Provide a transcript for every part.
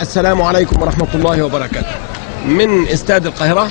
السلام عليكم ورحمة الله وبركاته. من استاد القاهرة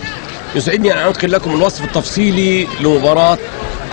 يسعدني أن أنقل لكم الوصف التفصيلي لمباراة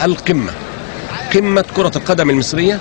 القمة. قمة كرة القدم المصرية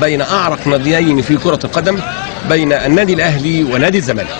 بين أعرق ناديين في كرة القدم بين النادي الأهلي ونادي الزمالك.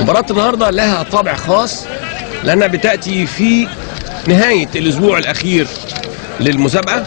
مباراة النهاردة لها طابع خاص لأنها بتأتي في نهاية الأسبوع الأخير للمسابقة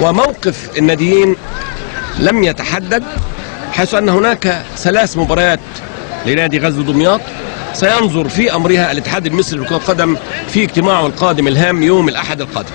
وموقف الناديين لم يتحدد. حيث أن هناك ثلاث مباريات لنادي غزل دمياط سينظر في أمرها الاتحاد المصري لكرة القدم في اجتماعه القادم الهام يوم الأحد القادم.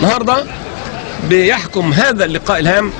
النهاردة بيحكم هذا اللقاء الهام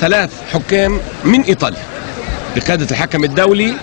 ثلاث حكام من إيطاليا. بقيادة الحكم الدولي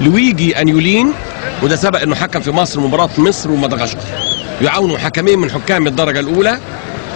لويجي أنيولين وده سبق أنه حكم في مصر مباراة مصر ومدغشقر. يعاونوا حكمين من حكام الدرجة الأولى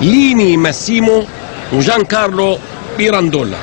ليني ماسيمو وجان كارلو بيراندولا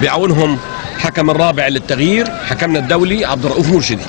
بيعاونهم حكم الرابع للتغيير حكمنا الدولي عبد الرؤوف مرشدي.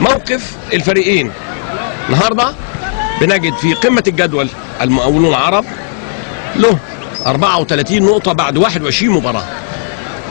موقف الفريقين. النهارده بنجد في قمة الجدول المقاولون العرب له 34 نقطة بعد 21 مباراة.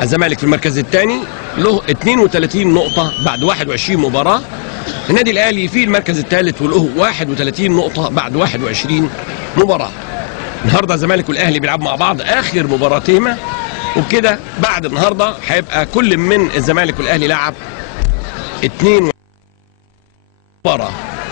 الزمالك في المركز الثاني له 32 نقطة بعد 21 مباراة. النادي الأهلي في المركز الثالث وله 31 نقطة بعد 21 مباراة. النهارده الزمالك والأهلي بيلعبوا مع بعض آخر مباراتهما وبكده بعد النهارده هيبقى كل من الزمالك والأهلي لعب اتنين مباراة.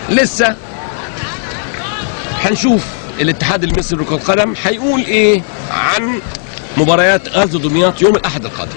لسه هنشوف الاتحاد المصري لكرة القدم هيقول إيه عن مباريات غزل دمياط يوم الأحد القادم.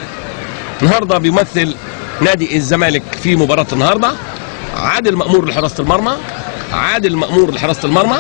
النهارده بيمثل نادي الزمالك في مباراة النهارده. عادل مأمور لحراسة المرمى. عادل مأمور لحراسة المرمى.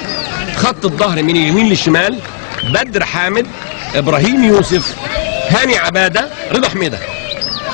خط الظهر من اليمين للشمال. بدر حامد إبراهيم يوسف هاني عبادة رضا حميدة.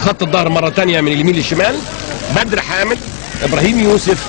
خط الظهر مرة ثانية من اليمين للشمال بدر حامد إبراهيم يوسف.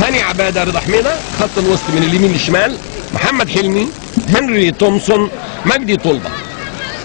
هاني عبادة رضا حميدة خط الوسط من اليمين للشمال محمد حلمي هنري تومسون مجدي طلبة.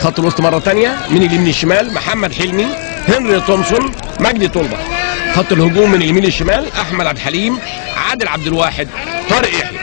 خط الوسط مرة ثانية من اليمين للشمال محمد حلمي هنري تومسون مجدي طلبة. خط الهجوم من اليمين للشمال أحمد عبد الحليم عادل عبد الواحد طارق يحيى.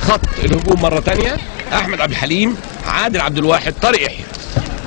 خط الهجوم مرة ثانية أحمد عبد الحليم عادل عبد الواحد طارق يحيى.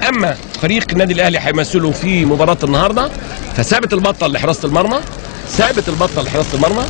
أما فريق النادي الأهلي هيمثله في مباراة النهارده فثابت البطل لحراسة المرمى ثابت البطل لحراسة المرمى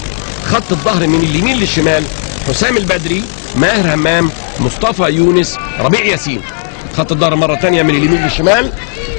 خط الظهر من اليمين للشمال حسام البدري ماهر همام مصطفى يونس ربيع ياسين. خط الظهر مرة ثانية من اليمين للشمال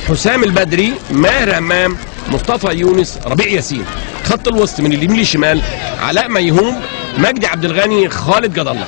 حسام البدري ماهر همام مصطفى يونس ربيع ياسين. خط الوسط من اليمين للشمال علاء ميهوب مجدي عبد الغني خالد جد الله.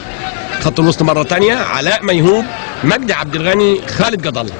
خط الوسط مرة ثانية علاء ميهوب مجدي عبد الغني خالد جد الله.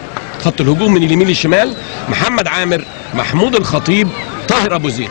خط الهجوم من اليمين للشمال محمد عامر محمود الخطيب طاهر أبو زيد.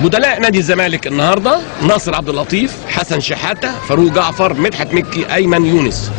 بدلاء نادي الزمالك النهارده ناصر عبد اللطيف حسن شحاتة فاروق جعفر مدحت مكي أيمن يونس.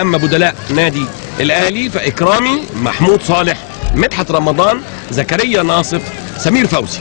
أما بدلاء نادي الأهلي فإكرامي محمود صالح مدحت رمضان زكريا ناصف سمير فوزي.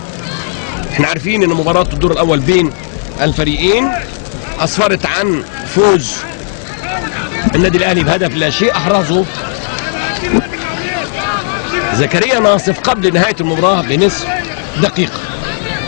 إحنا عارفين إن مباراة الدور الأول بين الفريقين أسفرت عن فوز النادي الأهلي بهدف لا شيء أحرزه زكريا ناصف قبل نهاية المباراة بنصف دقيقة.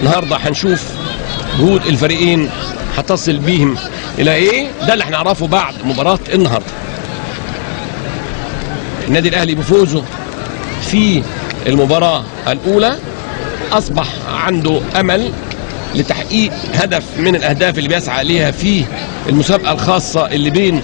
النهارده هنشوف جهود الفريقين هتصل بيهم إلى إيه؟ ده اللي هنعرفه بعد مباراة النهارده. النادي الأهلي بفوزه في المباراة الأولى أصبح عنده أمل لتحقيق هدف من الأهداف اللي بيسعى ليها في المسابقة الخاصة اللي بين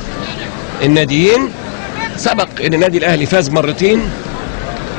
الناديين. سبق إن النادي الأهلي فاز مرتين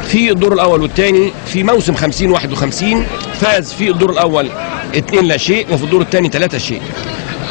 في الدور الأول والثاني في موسم 50 51 فاز في الدور الأول 2 لا شيء وفي الدور الثاني 3 شيء.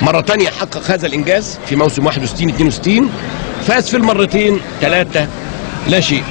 مرة تانية حقق هذا الإنجاز في موسم 61 62 فاز في المرتين ثلاثة لا شيء.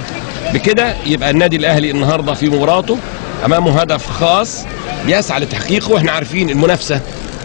بكده يبقى النادي الأهلي النهاردة في مباراته أمامه هدف خاص بيسعى لتحقيقه. وإحنا عارفين المنافسة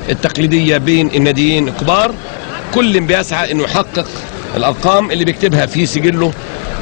التقليدية بين الناديين الكبار كل بيسعى إنه يحقق الأرقام اللي بيكتبها في سجله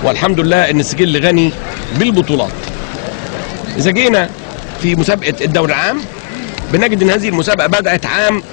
والحمد لله إن السجل غني بالبطولات. إذا جينا في مسابقة الدوري العام بنجد إن هذه المسابقة بدأت عام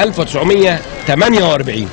1948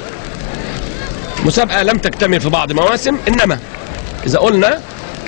مسابقة لم تكتمل في بعض مواسم إنما إذا قلنا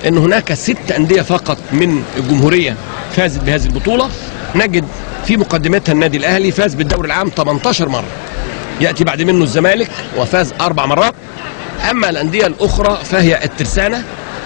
أن هناك ست أندية فقط من الجمهورية فازت بهذه البطولة نجد في مقدمتها النادي الأهلي فاز بالدوري العام 18 مرة. يأتي بعد منه الزمالك وفاز أربع مرات. أما الأندية الأخرى فهي الترسانة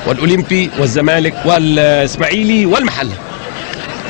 والأولمبي والزمالك والإسماعيلي والمحلة.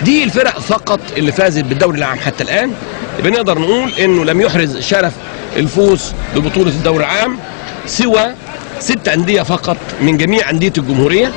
دي الفرق فقط اللي فازت بالدوري العام حتى الآن. بنقدر نقول إنه لم يحرز شرف الفوز ببطولة الدوري العام سوى ست أندية فقط من جميع أندية الجمهورية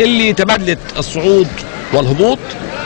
اللي تبادلت الصعود والهبوط.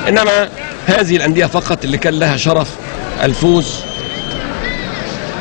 إنما هذه الأندية فقط اللي كان لها شرف الفوز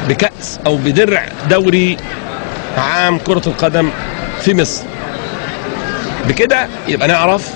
بكأس أو بدرع دوري عام كرة القدم في مصر. بكده يبقى نعرف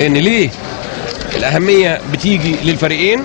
إن ليه الأهمية بتيجي للفريقين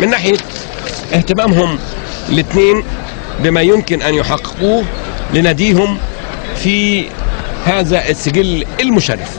من ناحية اهتمامهم الاثنين بما يمكن أن يحققوه لناديهم في هذا السجل المشرف.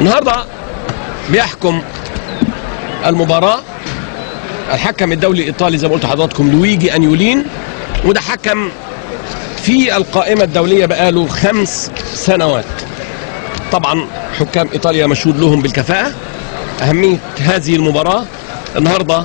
النهاردة بيحكم المباراة. الحكم الدولي الإيطالي زي ما قلت لحضراتكم لويجي أنيولين وده حكم في القائمة الدولية بقاله خمس سنوات. طبعا حكام إيطاليا مشهود لهم بالكفاءة. أهمية هذه المباراة. النهاردة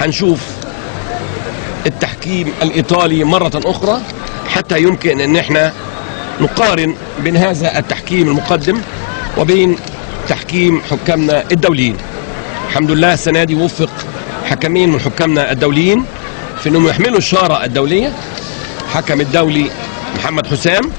هنشوف التحكيم الإيطالي مرة أخرى حتى يمكن أن إحنا نقارن بين هذا التحكيم المقدم وبين تحكيم حكامنا الدوليين. الحمد لله السنة دي وفق حكمين من حكامنا الدوليين. في أنهم يحملوا الشارة الدولية. حكم الدولي محمد حسام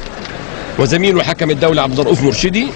وزميله الحكم الدولي عبد الرؤوف مرشدي.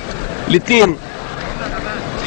الاثنين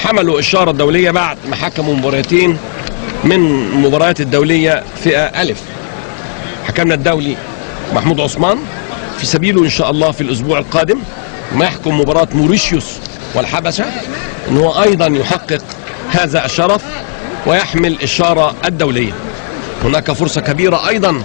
حملوا الشارة الدولية بعد ما حكموا مباراتين من المباريات الدولية فئة ألف. حكمنا الدولي محمود عثمان في سبيله إن شاء الله في الأسبوع القادم ما يحكم مباراة موريشيوس والحبشة إن هو أيضا يحقق هذا الشرف ويحمل الشارة الدولية. هناك فرصة كبيرة أيضا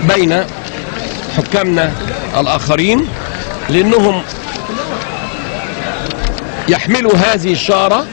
بين حكامنا الآخرين لأنهم يحملوا هذه الشارة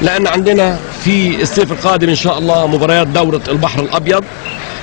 لأن عندنا في الصيف القادم إن شاء الله مباريات دورة البحر الأبيض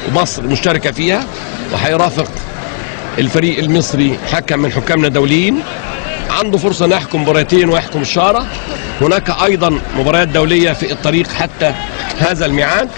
ومصر مشتركة فيها وهيرافق الفريق المصري حكم من حكامنا الدوليين. عنده فرصة أن يحكم مباراتين ويحكم الشارة. هناك أيضا مباريات دولية في الطريق حتى هذا الميعاد.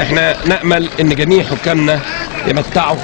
إحنا نأمل أن جميع حكامنا يمتعوا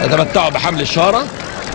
يتمتعوا بحمل الشارة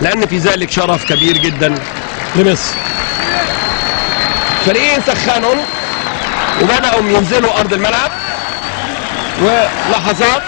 لأن في ذلك شرف كبير جدا لمصر. فريقين سخنوا وبدأوا ينزلوا أرض الملعب ولحظات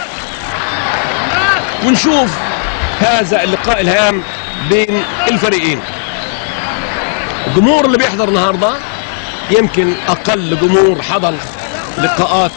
ونشوف هذا اللقاء الهام بين الفريقين. الجمهور اللي بيحضر النهارده يمكن أقل جمهور حضر لقاءات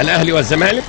الأهلي والزمالك.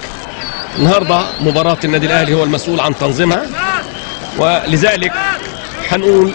النهارده مباراة النادي الأهلي هو المسؤول عن تنظيمها. ولذلك هنقول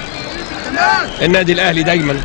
النادي الأهلي دايما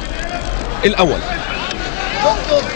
الأول.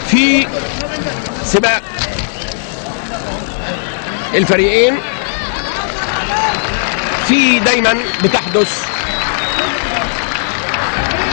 في سباق الفريقين. في دايما بتحدث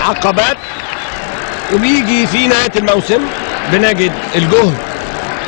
عقبات. وبيجي في نهاية الموسم بنجد الجهد.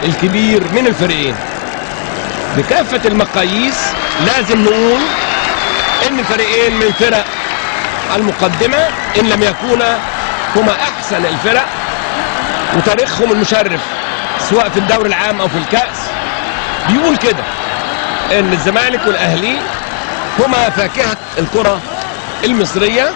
الكبير من الفريقين. بكافة المقاييس لازم نقول إن الفريقين من الفرق المقدمة إن لم يكونا هما أحسن الفرق وتاريخهم المشرف سواء في الدوري العام أو في الكأس بيقول كده إن الزمالك والأهلي هما فاكهة الكرة المصرية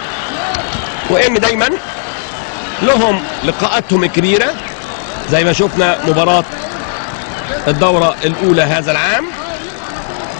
وإن دايما لهم لقاءاتهم الكبيرة زي ما شفنا مباراة الدورة الأولى هذا العام.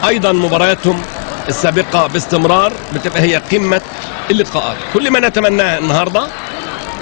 أيضا مبارياتهم السابقة باستمرار بتبقى هي قمة اللقاءات. كل ما نتمناه النهارده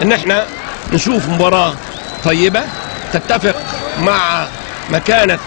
إن إحنا نشوف مباراة طيبة تتفق مع مكانة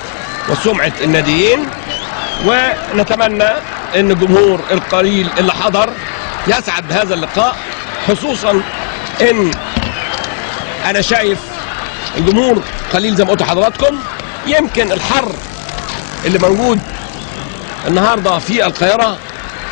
وسمعة الناديين ونتمنى إن الجمهور القليل اللي حضر يسعد بهذا اللقاء خصوصا إن أنا شايف الجمهور قليل زي ما قلت لحضراتكم يمكن الحر اللي موجود النهارده في القاهرة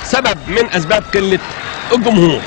سبب من أسباب قلة الجمهور.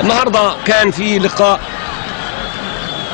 النهارده كان في لقاء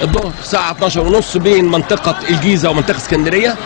الظهر الساعة 12 ونص بين منطقة الجيزة ومنطقة اسكندرية.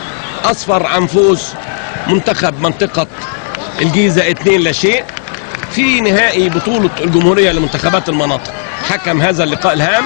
أصفر عن فوز منتخب منطقة الجيزة اثنين لا شيء. في نهائي بطولة الجمهورية لمنتخبات المناطق. حكم هذا اللقاء الهام.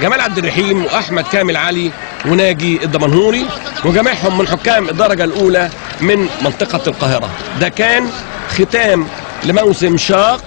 جمال عبد الرحيم وأحمد كامل علي وناجي الدمنهوري وجميعهم من حكام الدرجة الأولى من منطقة القاهرة ده كان ختام لموسم شاق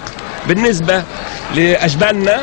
بالنسبة لأشبالنا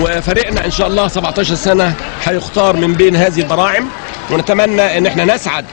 وفريقنا إن شاء الله 17 سنة هيختار من بين هذه البراعم ونتمنى إن إحنا نسعد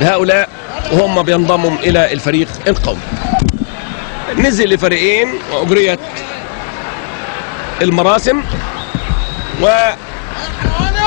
بهؤلاء وهم بينضموا إلى الفريق القومي. نزل لفريقين وأجريت المراسم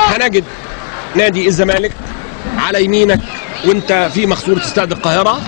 وهنجد نادي الزمالك على يمينك وانت في مقصورة استاد القاهرة.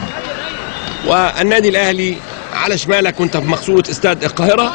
والنادي الأهلي على شمالك وانت في مقصورة استاد القاهرة.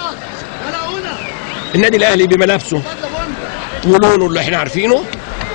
النادي الأهلي بملابسه ولونه اللي إحنا عارفينه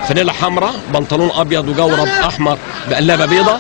فانيلا حمراء بنطلون أبيض وجورب أحمر بقلابة بيضة.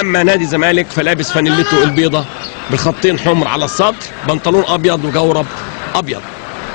أما نادي الزمالك فلابس فانيلته البيضة بخطين حمر على السطر بنطلون أبيض وجورب أبيض.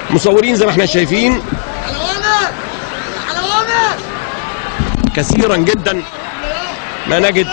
مصورين زي ما إحنا شايفين كثيرا جدا. ما نجد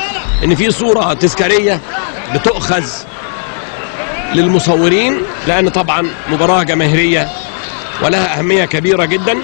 إن في صورة تذكارية بتؤخذ للمصورين لأن طبعا مباراة جماهيرية ولها أهمية كبيرة جدا.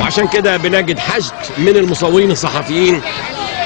وعشان كده بنجد حشد من المصورين الصحفيين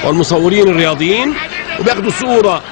والمصورين الرياضيين وبياخدوا صورة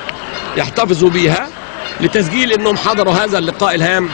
يحتفظوا بيها لتسجيل إنهم حضروا هذا اللقاء الهام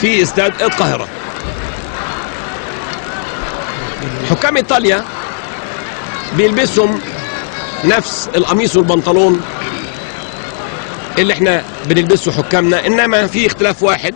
في استاد القاهرة. حكام إيطاليا بيلبسهم نفس القميص والبنطلون اللي إحنا بنلبسه حكامنا إنما في اختلاف واحد.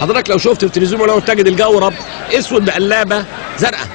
حضرتك لو شفت في التلفزيون لو تجد الجورب أسود بقلابة زرقاء.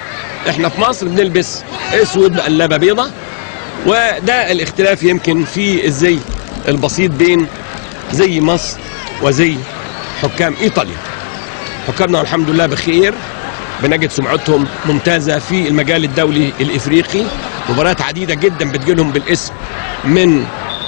إحنا في مصر بنلبس أسود بقلابة بيضة وده الاختلاف يمكن في الزي البسيط بين زي مصر وزي حكام إيطاليا. حكامنا الحمد لله بخير. بنجد سمعتهم ممتازة في المجال الدولي الإفريقي. مباريات عديدة جدا بتجيلهم بالاسم من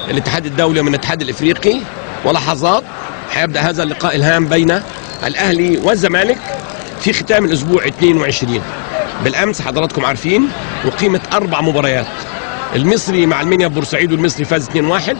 الاتحاد الدولي ومن الاتحاد الإفريقي. ولحظات هيبدا هذا اللقاء الهام بين الأهلي والزمالك في ختام الأسبوع 22 بالأمس حضراتكم عارفين وقيمة أربع مباريات. المصري مع المنيا بورسعيد والمصري فاز 2-1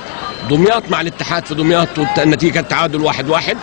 دمياط مع الاتحاد في دمياط والنتيجة كانت تعادل 1-1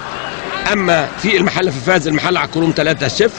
أما في المحله في فاز المحله على الكروم 3-0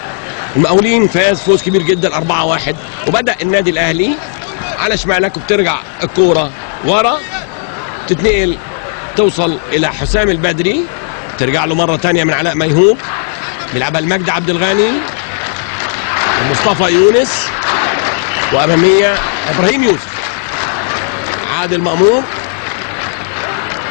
المقاولين فاز فوز كبير جدا 4-1 وبدأ النادي الأهلي. على شمالك وبترجع الكورة ورا. تتنقل توصل إلى حسام البدري. ترجع له مرة ثانية من علاء ميهوب بيلعبها المجد عبد الغني. ومصطفى يونس. واماميه إبراهيم يوسف. عادل مأمور.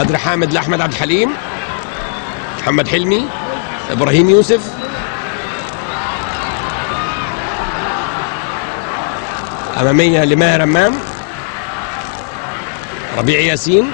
بدر حامد لأحمد عبد الحليم محمد حلمي إبراهيم يوسف. أمامية لماهر أمام ربيع ياسين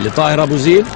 لطاهر أبو زيد.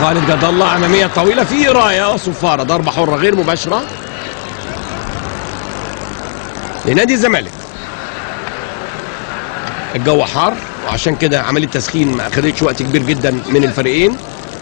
خالد جد الله أمامية طويلة في راية وصفاره ضربة حرة غير مباشرة. لنادي الزمالك. الجو حار وعشان كده عملية تسخين ما أخذتش وقت كبير جدا من الفريقين.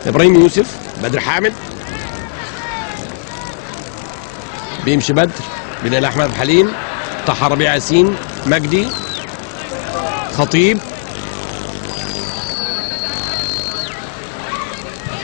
إبراهيم يوسف بدر حامد. بيمشي بدر بين احمد حليم طه ربيع ياسين مجدي خطيب.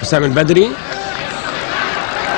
حسام البدري.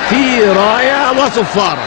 في راية وصفارة.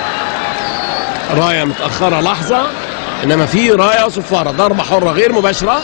راية متأخرة لحظة. إنما في رايه وصفارة. ضربة حرة غير مباشرة.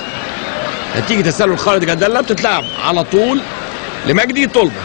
نتيجه تسلل خالد جدله بتتلعب على طول لمجدي طلبه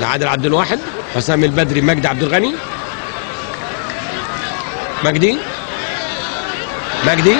لعادل عبد الواحد حسام البدري مجدي عبد الغني. مجدي؟ مجدي؟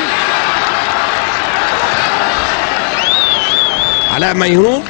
علاء ميهوب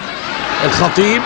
الخطيب.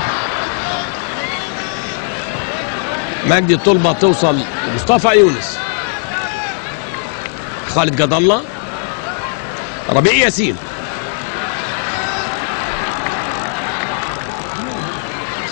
مجدي طلبة توصل لمصطفى يونس. خالد جد الله. ربيع ياسين.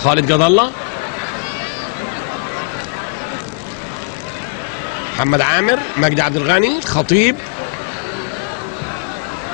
خالد جد الله. محمد عامر مجدي عبد الغني الخطيب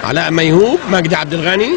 علاء ميهوب مجدي عبد الغني.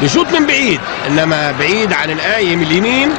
بيشوط من بعيد إنما بعيد عن القايم اليمين.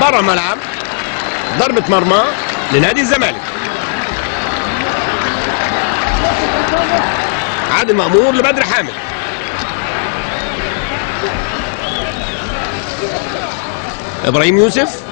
بره ملعب ضربة مرمى لنادي الزمالك. عادل مأمور لبدر حامد. إبراهيم يوسف.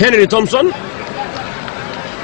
هنري تومسون.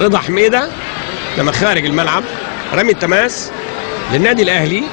رضا حميدة. لما خارج الملعب. رمي التماس. للنادي الأهلي.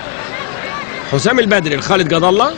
حسام البدري لخالد جد الله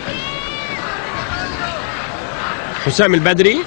حسام البدري.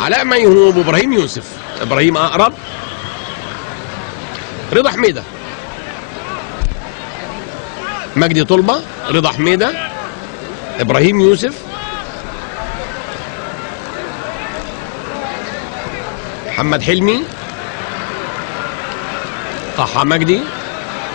علاء ميهوب وابراهيم يوسف. إبراهيم أقرب. رضا حميدة. مجدي طلبة. رضا حميدة. إبراهيم يوسف. محمد حلمي. طه مجدي.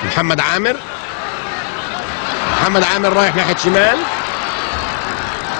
محمد عامر. محمد عامر رايح ناحية شمال.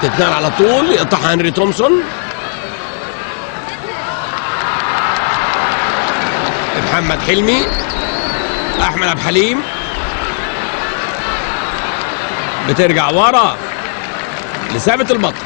تتنقل على طول. يقطعها هنري تومسون. محمد حلمي أحمد عبد الحليم. بترجع ورا لثابت البطل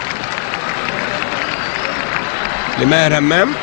لماهر همام.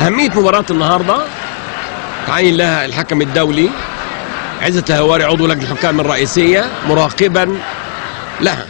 أهمية مباراة النهاردة تعين لها الحكم الدولي عزة الهواري عضو لجنة الحكام الرئيسية مراقبا لها.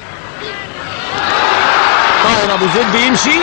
طاهر أبو زيد بيمشي.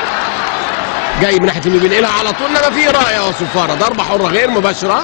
جاي من ناحية اليمين بينقلها على طول انما في راية وصفارة. ضربة حرة غير مباشرة.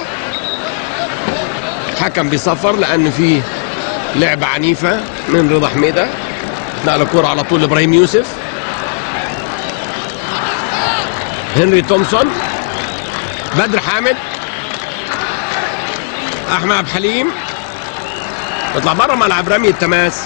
الحكم بيصفر لأن في لعبة عنيفة من رضا حميدة. نقل الكرة على طول لإبراهيم يوسف. هنري تومسون. بدر حامد. أحمد عبد الحليم يطلع بره ملعب رمي التماس.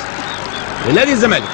لنادي الزمالك.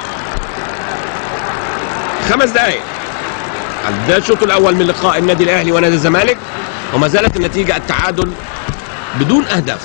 خمس دقائق بدايه الشوط الأول من لقاء النادي الأهلي ونادي الزمالك. وما زالت النتيجة التعادل بدون أهداف.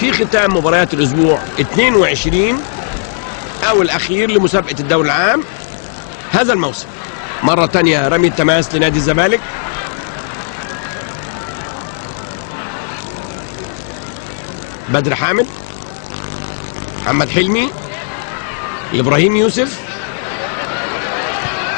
في ختام مباريات الأسبوع 22 أو الأخير لمسابقة الدوري العام هذا الموسم. مرة ثانية رمي التماس لنادي الزمالك. بدر حامد محمد حلمي لابراهيم يوسف.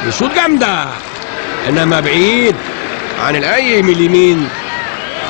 يشوط جامدة. انما بعيد. عن القايم اليمين.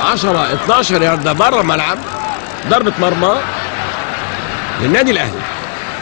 10 12 ياردة بره الملعب ضربة مرمى. للنادي الأهلي.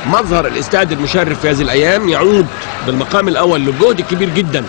مظهر الاستاد المشرف في هذه الأيام يعود بالمقام الأول للجهد الكبير جدا.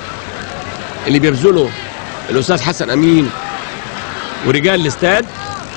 اللي بيبذله الأستاذ حسن أمين ورجال الاستاد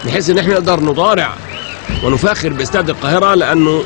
بحيث إن إحنا نقدر نضارع ونفاخر باستاد القاهرة لأنه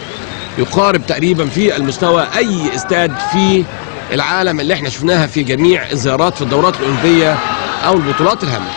يقارب تقريبا في المستوى أي استاد في العالم اللي إحنا شفناها في جميع الزيارات في الدورات الأولمبية أو البطولات الهامة.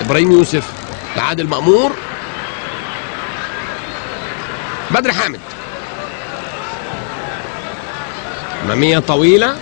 إبراهيم يوسف لعادل مأمور. بدر حامد. اماميه طويلة.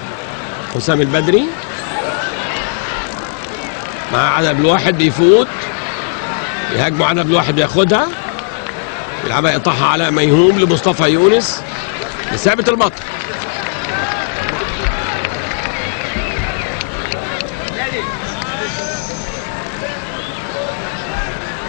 حسام البدري. مع عدد الواحد بيفوت. يهاجموا عدد الواحد بياخدها يلعبها يقطعها علاء ميهوم لمصطفى يونس. لثابت البطل.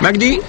مجدي؟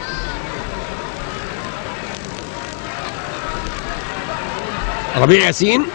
ربيع ياسين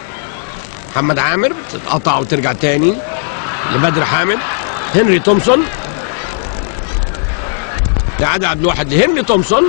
محمد عامر تتقطع وترجع تاني لبدر حامد هنري تومسون. لعادل عبد الواحد لهنري تومسون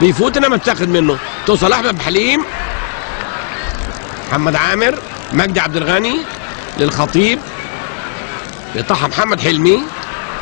بيفوت انما بتاخد منه. توصل أحمد الحليم محمد عامر مجدي عبد الغني للخطيب يقطعها محمد حلمي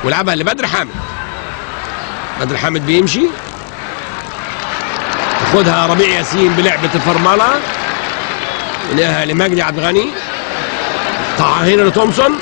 ولعبها لبدر حامد. بدر حامد بيمشي. خدها ربيع ياسين بلعبة الفرملة. إنها لمجدي عبد الغني. طلع هنري تومسون.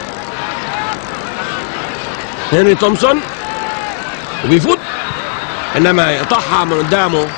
هنري تومسون. وبيفوت. إنما يقطعها من قدامه.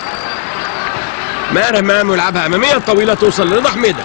ماهر همام ويلعبها أمامية طويله توصل لرضا حميدة.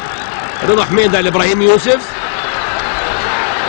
رضا حميدة لإبراهيم يوسف.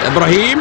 إبراهيم.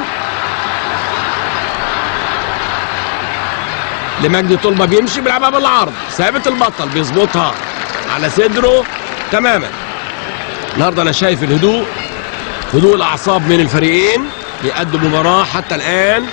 لمجدي طلبة بيمشي بيلعبها بالعرض. ثابت البطل بيظبطها على صدره تماما. النهارده أنا شايف الهدوء هدوء الأعصاب من الفريقين بيقدموا مباراة حتى الآن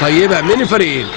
طيبة من الفريقين.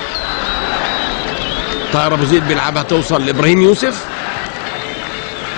طاهر أبو زيد بيلعبها توصل لإبراهيم يوسف.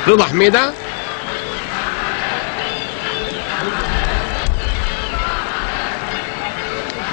رضا حميدة.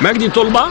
مجدي طلبة.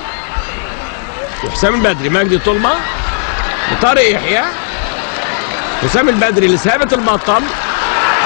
وحسام البدري مجدي طلبه وطارق يحيى. حسام البدري اللي ثابت البطل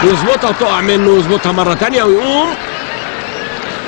ويظبطها وتقع منه ويظبطها مرة ثانية ويقوم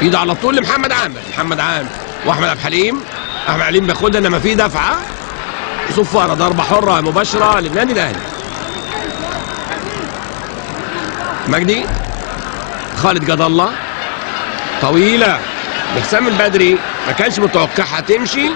ايده على طول لمحمد عامر. محمد عامر وأحمد عبد الحليم. أحمد عليم بياخدها انما في دفعة. صفاره ضربة حرة مباشرة للنادي الأهلي. مجدي خالد جد الله. طويلة. لحسام البدري ما كانش متوقعها تمشي.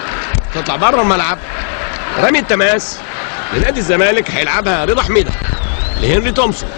تطلع بره الملعب. رمي التماس لنادي الزمالك هيلعبها رضا حميدة لهنري تومسون.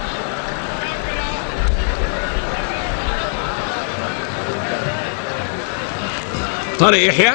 طارق يحيى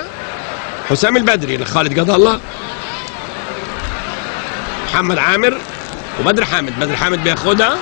حسام البدري لخالد جد الله محمد عامر وبدر حامد. بدر حامد بياخدها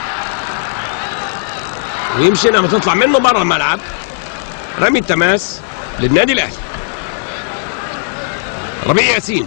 ويمشي لما تطلع منه بره الملعب. رمي التماس للنادي الأهلي. ربيع ياسين.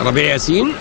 ربيع ياسين.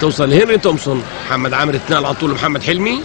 توصل لهنري تومسون. محمد عامر اتنقل على طول محمد حلمي.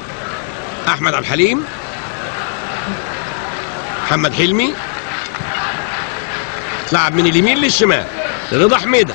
أحمد عبد الحليم. محمد حلمي. تلعب من اليمين للشمال. لرضا حميدة.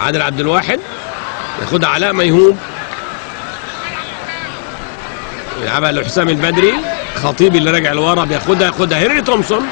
عادل عبد الواحد. ياخدها علاء ميهوب يلعبها لحسام البدري خطيب اللي راجع لورا بياخدها ياخدها. هنري تومسون.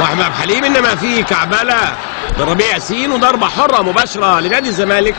واحمد عبد الحليم إنما في كعبلة من ربيع ياسين وضربة حرة مباشرة لنادي الزمالك.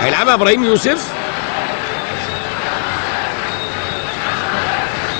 هيلعبها إبراهيم يوسف.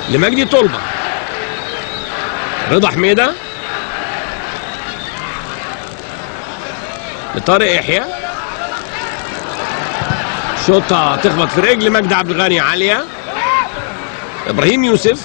لمجدي طلبة. رضا حميدة. لطارق يحيى. شوطة تخبط في رجل مجدي عبد الغني عالية. إبراهيم يوسف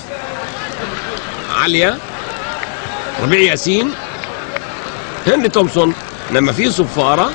عاليه ربيع ياسين هنري تومسون لما في صفارة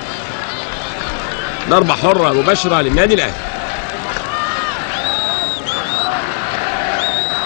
ضربة حرة مباشرة للنادي الأهلي.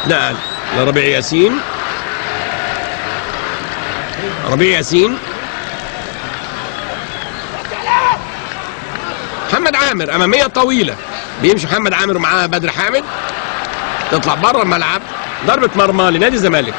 نقل لربيع ياسين. ربيع ياسين. محمد عامر أمامية طويلة. بيمشي محمد عامر ومعاه بدر حامد. تطلع بره الملعب. ضربة مرمى لنادي الزمالك.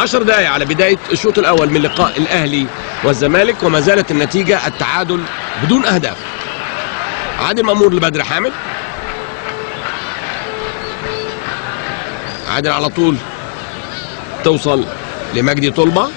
10 دقائق على بداية الشوط الأول من لقاء الأهلي والزمالك وما زالت النتيجة التعادل بدون أهداف. عادل مأمور لبدر حامد. عادل على طول توصل لمجدي طلبة.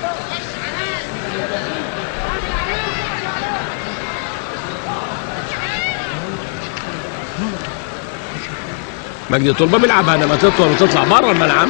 مجدي طلبة بيلعبها لما تطول وتطلع بره الملعب.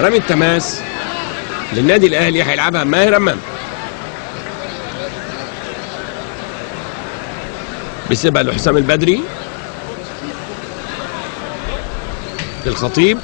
رمي التماس للنادي الأهلي هيلعبها ماهر أمام. بيسيبها لحسام البدري. للخطيب.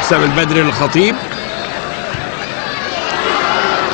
حسام البدري للخطيب.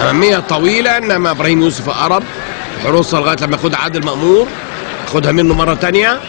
أمامية طويلة إنما إبراهيم يوسف أقرب. حروسها لغاية لما ياخدها عادل مأمور ياخدها منه مرة تانية.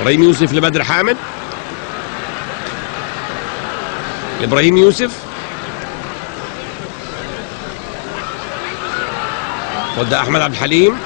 إبراهيم يوسف لبدر حامد. إبراهيم يوسف. خدها أحمد عبد الحليم.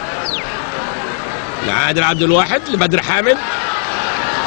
لعادل عبد الواحد لبدر حامد.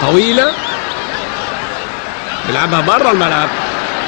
طويلة. بيلعبها بره الملعب.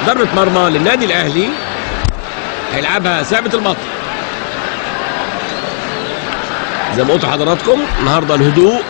ضربة مرمى للنادي الأهلي. هيلعبها ثابت البطل زي ما قلت لحضراتكم النهارده الهدوء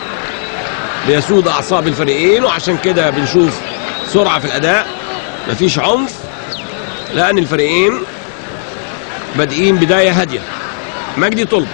بيسود أعصاب الفريقين وعشان كده بنشوف سرعة في الأداء. مفيش عنف لأن الفريقين بادئين بداية هادية. مجدي طلب.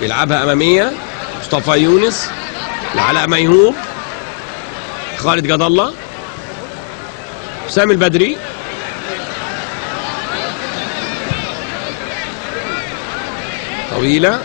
بيلعبها أمامية مصطفى يونس لعلاء ميهوب خالد جد الله حسام البدري. طويلة.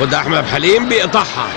ياخدها أحمد عبد الحليم بيقطعها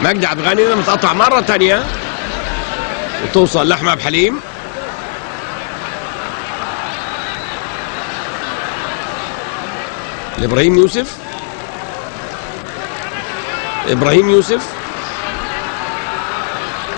مجدي عبد الغني لما تقطع مرة ثانية وتوصل لأحمد عبد الحليم لإبراهيم يوسف. إبراهيم يوسف.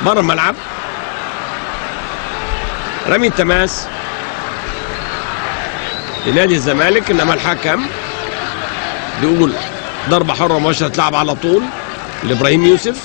بره الملعب. رمي التماس. لنادي الزمالك إنما الحكم بيقول ضربة حرة مباشرة تلعب على طول لإبراهيم يوسف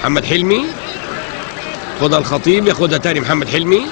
محمد حلمي خدها الخطيب ياخدها تاني محمد حلمي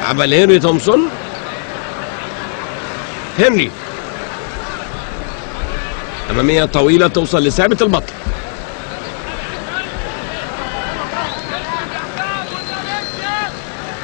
لعبها لهنري تومسون. هنري. أمامية طويلة توصل لثابت البطل.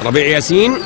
ربيع ياسين.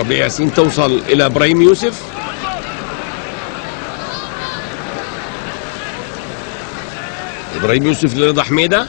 ربيع ياسين توصل إلى إبراهيم يوسف. إبراهيم يوسف لرضا حميدة.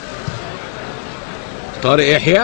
طارق يحيى.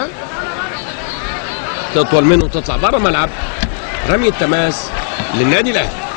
تطول منه وتطلع بره الملعب رمي التماس للنادي الأهلي.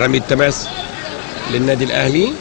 رمي التماس للنادي الأهلي.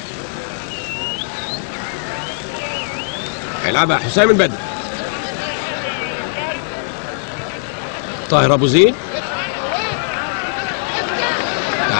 هيلعبها حسام البدري طاهر أبو زيد.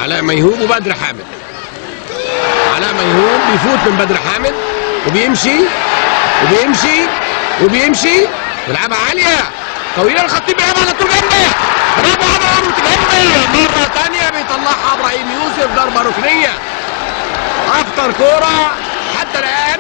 علاء ميهوب وبدر حامد. علاء ميهوب بيفوت من بدر حامد وبيمشي وبيمشي وبيمشي. بيلعبها عالية. طويلة الخطيب بيلعبها على طول جنبه. وجنبه مرة ثانية بيطلعها إبراهيم يوسف ضربة ركنية. اخطر كورة حتى الآن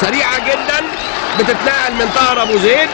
سريعة جدا بتتنقل من طاهر أبو زيد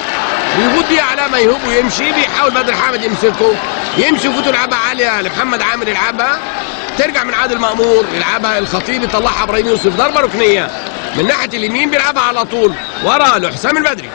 بيفوت بيها علاء ميهوب ويمشي بيحاول بدر حامد يمسكه يمشي وفوت يلعبها عالية لمحمد عامر يلعبها ترجع من عادل مأمور يلعبها الخطيب يطلعها إبراهيم يوسف ضربة ركنية من ناحية اليمين بيلعبها على طول ورا لحسام البدري.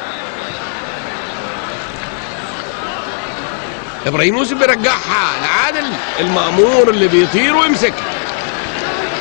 إبراهيم يوسف بيرجعها لعادل المأمور اللي بيطير ويمسكها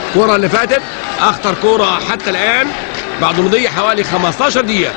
الكره اللي فاتت. أخطر كوره حتى الآن بعد مضي حوالي 15 دقيقة.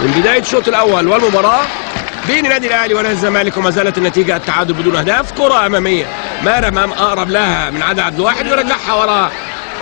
من بداية الشوط الأول والمباراة بين النادي الأهلي ونادي الزمالك وما زالت النتيجة التعادل بدون أهداف. كرة أمامية. ماهر امام أقرب لها من عدد عبد الواحد ويرجعها ورا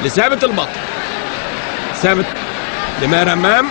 لثابت البطل. ثابت لماهر امام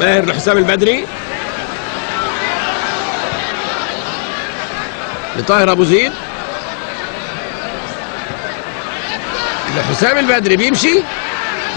ماهر لحسام البدري. لطاهر أبو زيد. لحسام البدري بيمشي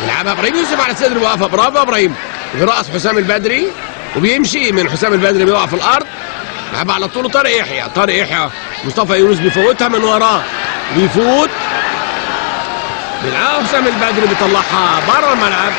يلعبها إبراهيم يوسف على صدر واقفة برافو إبراهيم براس حسام البدري وبيمشي من حسام البدري بيقع في الأرض. لعبها على طول طارق يحيى طارق يحيى مصطفى يونس بيفوتها من وراه بيفوت. بيلعبها حسام البدري بيطلعها بره الملعب.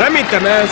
رمي التماس.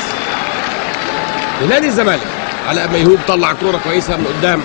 لنادي الزمالك علاء ميهوب طلع كورة كويسة من قدام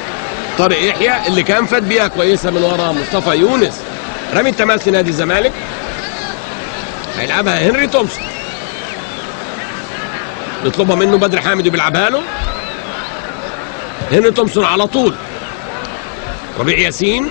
طارق يحيى اللي كان فات بيها كويسة من ورا مصطفى يونس. رمي التماس لنادي الزمالك؟ هيلعبها هنري تومسون. يطلبها منه بدر حامد وبيلعبها له. هنري تومسون على طول. ربيع ياسين.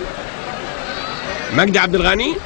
مجدي عبد الغني.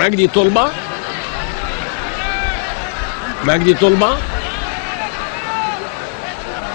مجدي طلبة. مجدي طلبة.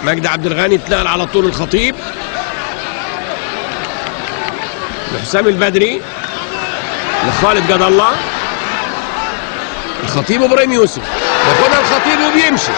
مجدي عبد الغني اتنقل على طول الخطيب. لحسام البدري لخالد جد الله الخطيب إبراهيم يوسف. ياخدها الخطيب وبيمشي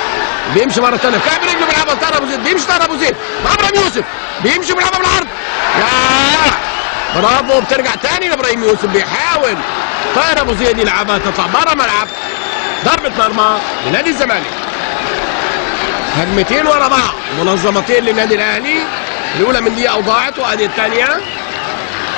بيمشي مرة ثانية كعب رجله بيلعبها لطاهر أبو زيد؟ بيمشي طاهر أبو زيد. إبراهيم يوسف. بيمشي بيلعبها بالعرض يا! برافو. بترجع تاني لإبراهيم يوسف. بيحاول. طاهر أبو زيد يلعبها. تطلع بره ملعب. ضربة مرمى لنادي الزمالك. هجمتين ورا بعض. منظمتين للنادي الأهلي. الأولى من دقيقة وضاعت وأدي الثانية.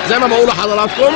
زي ما بقول لحضراتكم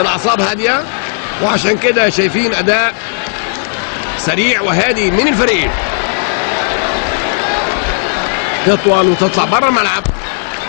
الأعصاب هادية وعشان كده شايفين أداء سريع وهادي من الفريقين تطول وتطلع بره الملعب.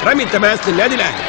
رمي التماس للنادي الأهلي.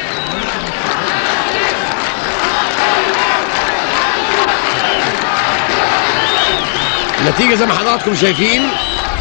النتيجة زي ما حضراتكم شايفين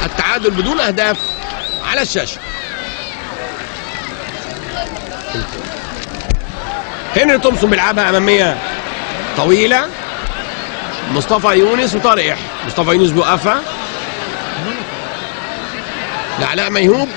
التعادل بدون أهداف على الشاشة. هنري تومسون بيلعبها أمامية طويلة. مصطفى يونس وطارق مصطفى يونس بيوقفها لعلاء ميهوب.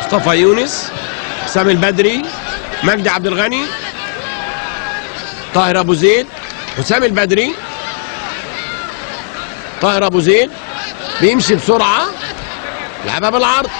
مصطفى يونس سامي البدري مجدي عبد الغني طاهر أبو زيد حسام البدري. طاهر أبو زيد بيمشي بسرعة. لعبها بالعرض.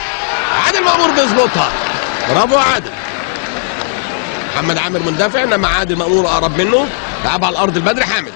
عادل مأمور بيظبطها برافو عادل. محمد عامر مندفع إنما عادل مأمور أقرب منه. لعبها على الأرض البدري حامد.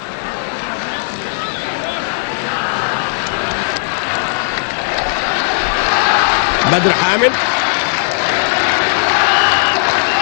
بدر حامد.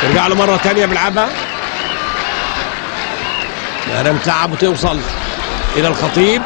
ترجع له مرة ثانية بيلعبها. مهرم تلعب وتوصل إلى الخطيب.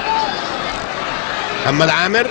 محمد عامر.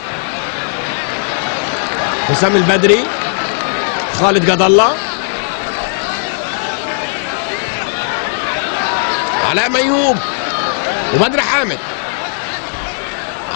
حسام البدري خالد جد الله علاء ميهوب وبدر حامد.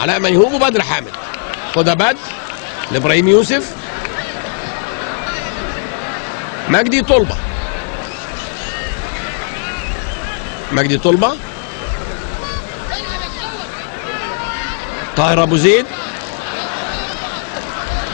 علاء ميهوب وبدر حامد. خدها بدر لإبراهيم يوسف. مجدي طلبة. مجدي طلبة. طاهر أبو زيد.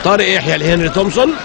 طارق يحيى لهنري تومسون.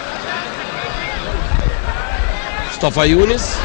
مصطفى يونس.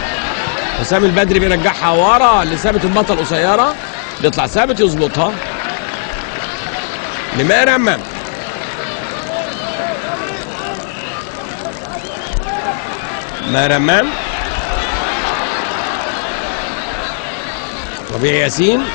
حسام البدري بيرجعها ورا لثابت البطل قصيرة. بيطلع ثابت يظبطها. لماهر همام ماهر همام ربيع ياسين.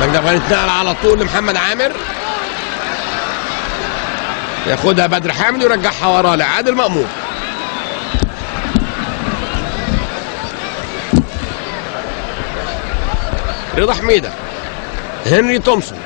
مجدي اتنقل على طول لمحمد عامر. ياخدها بدر حامد ويرجعها وراه لعادل مأمور رضا حميدة هنري تومسون.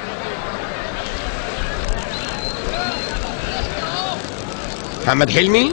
محمد حلمي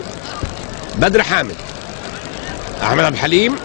بدر حامد. أحمد عبد الحليم.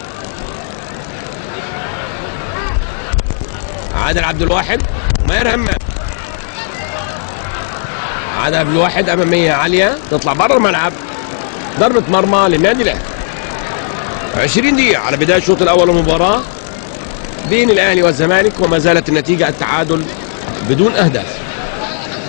عادل عبد الواحد. ماهر همام. عادل عبد الواحد اماميه عالية. تطلع بره الملعب. ضربة مرمى للنادي الاهلي 20 دقيقة على بداية الشوط الأول المباراة. بين الأهلي والزمالك وما زالت النتيجة التعادل بدون أهداف.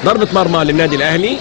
ضربة مرمى للنادي الأهلي.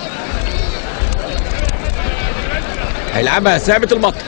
هيلعبها ثابت البطل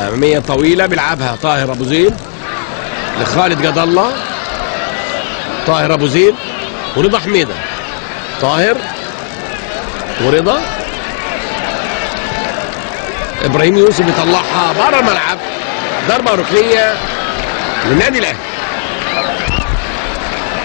أمامية طويلة بيلعبها طاهر أبو زيد لخالد جد الله. طاهر أبو زيد ورضا حميدة. طاهر ورضا. إبراهيم يوسف يطلعها بره الملعب. ضربة ركنية للنادي الأهلي.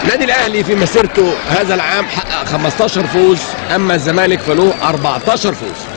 النادي الأهلي في مسيرته هذا العام حقق 15 فوز أما الزمالك فله 14 فوز.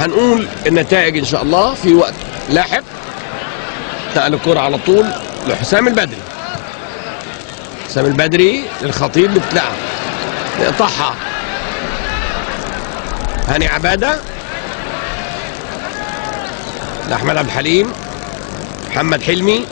هنقول النتائج إن شاء الله في وقت لاحق. نقل الكرة على طول لحسام البدري. حسام البدري للخطيب بتلعب يقطعها هاني عبادة. لأحمد عبد الحليم. محمد حلمي.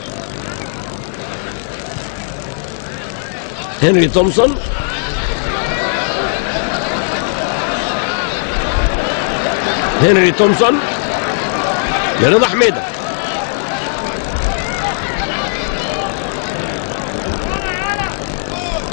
هنري تومسون. هنري تومسون لرضا حميدة.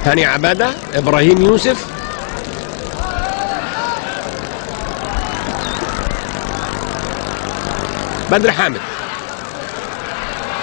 هاني عبادة إبراهيم يوسف. بدر حامد.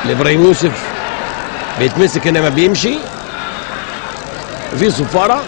لإبراهيم يوسف بيتمسك إنما بيمشي. في صفارة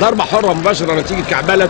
ضربة حرة مباشرة نتيجة كعبله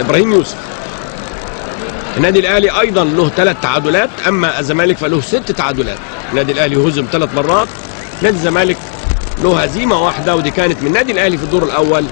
إبراهيم يوسف. النادي الأهلي أيضا له ثلاث تعادلات أما الزمالك فله ست تعادلات. النادي الأهلي هزم ثلاث مرات نادي الزمالك له هزيمة واحدة ودي كانت من النادي الأهلي في الدور الأول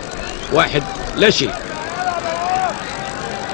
واحد لا شيء.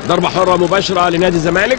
ضربة حرة مباشرة لنادي الزمالك.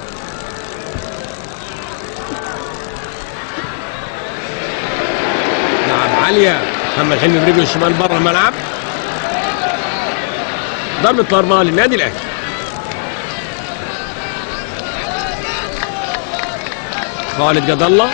لعب عالية. محمد حلمي برجله الشمال بره الملعب. ضربة مرمى للنادي الأهلي. خالد جد الله.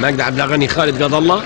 مجدي عبد الغني خالد جد الله.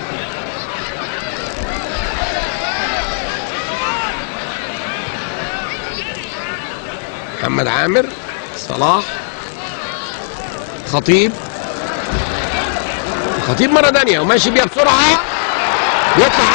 محمد عامر صلاح خطيب. خطيب مرة تانية وماشي بيها بسرعة. يطلع.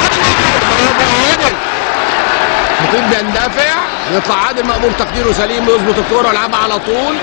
خطيب بيندفع يطلع عادل مأمور تقديره سليم يظبط الكورة يلعبها على طول.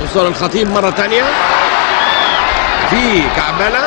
يوصل الخطيب مرة تانية. في كعبلة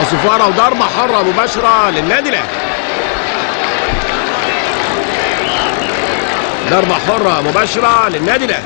وصفارة وضربة حرة مباشرة للنادي الأهلي. ضربة حرة مباشرة للنادي الأهلي.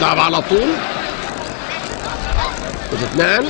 لعب على طول. وتتنقل.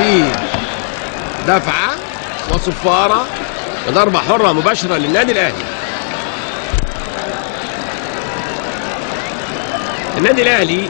في دفعة وصفارة وضربة حرة مباشرة للنادي الأهلي. النادي الأهلي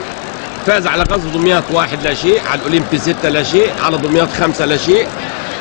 فاز على غزل دمياط واحد لا شيء على الأولمبي ستة لا شيء على دمياط خمسة لا شيء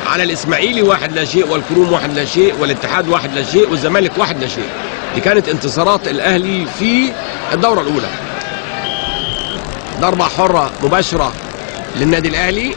على الإسماعيلي واحد لا شيء والكروم واحد لا شيء والاتحاد واحد لا شيء والزمالك واحد لا شيء. دي كانت انتصارات الأهلي في الدورة الأولى. ضربة حرة مباشرة للنادي الأهلي.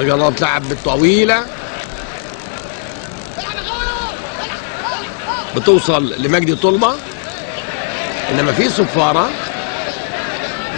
الله بتلعب بالطويلة بتوصل لمجدي طلبة. إنما في صفارة.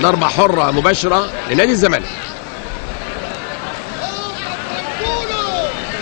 ضربة حرة مباشرة لنادي الزمالك.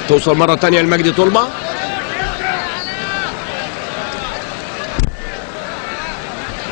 توصل مرة تانية لمجدي طلبة.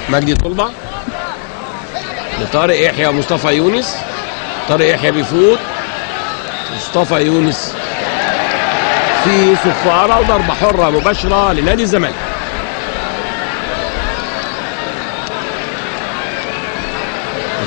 مجدي طلبة. لطارق يحيى ومصطفى يونس. طارق يحيى بيفوت. مصطفى يونس في صفارة وضربة حرة مباشرة لنادي الزمالك.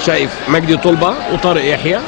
شايف مجدي طلبة وطارق يحيى.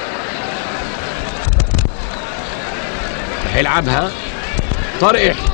هيلعبها طارق يحيى.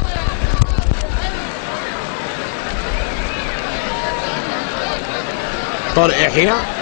طارق يحيى.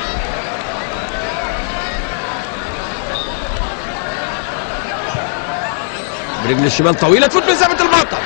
برجل الشمال طويلة تفوت من ثابت البطل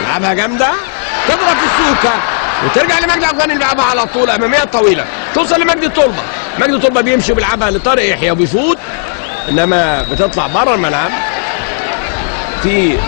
يلعبها جامدة. تضرب في السوكة. وترجع لمجدي عبد الغني يلعبها على طول أمامية طويلة. توصل لمجدي طلبه مجدي طلبه بيمشي وبيلعبها لطارق يحيى وبيفوت إنما بتطلع بره الملعب. في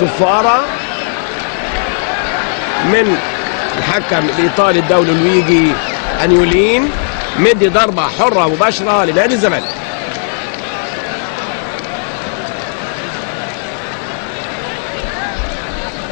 صفاره من الحكم الإيطالي الدولي لويجي أنيولين. مدي ضربة حرة مباشرة لنادي الزمالك.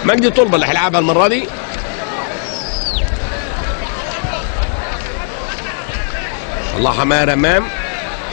مجدي طلبه اللي هيلعبها المرة دي. الله حمار أمام.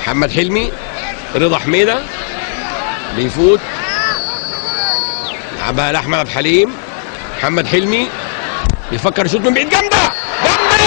محمد حلمي رضا حميدة بيفوت. لعبها لأحمد عبد الحليم. محمد حلمي بيفكر يشوط من بعيد. جامدة! جامدة!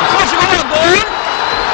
تخش جوه الجول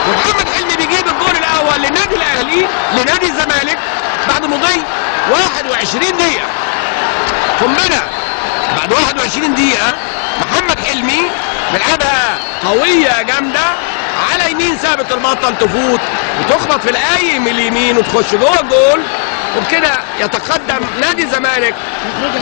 ومحمد حلمي بيجيب الجول الأول للنادي الأهلي لنادي الزمالك بعد مضي 21 دقيقة. قنبله بعد 21 دقيقة محمد حلمي بيلعبها قوية جامدة على يمين ثابت البطل تفوت وتخبط في القايم اليمين وتخش جوه الجول وبكده يتقدم نادي الزمالك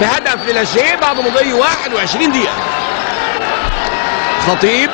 بهدف لا شيء بعد مضي 21 دقيقة. خطيب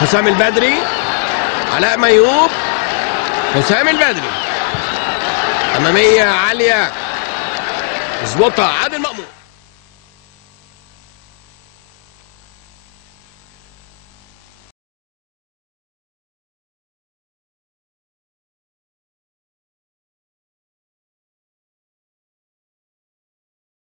حسام البدري علاء ميوب حسام البدري. أمامية عالية. يظبطها عادل مأمون.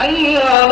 حي على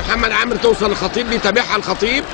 محمد عامر توصل للخطيب بيتابعها الخطيب.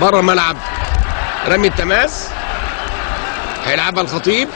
بره الملعب رمي التماس. هيلعبها الخطيب.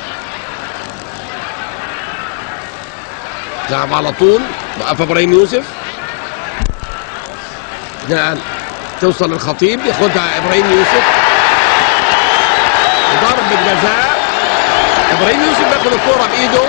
لعب على طول وقف إبراهيم يوسف. نقل توصل للخطيب ياخدها إبراهيم يوسف. ضربة جزاء. إبراهيم يوسف بياخد الكورة بإيده.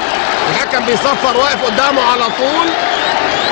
الحكم بيصفر واقف قدامه على طول.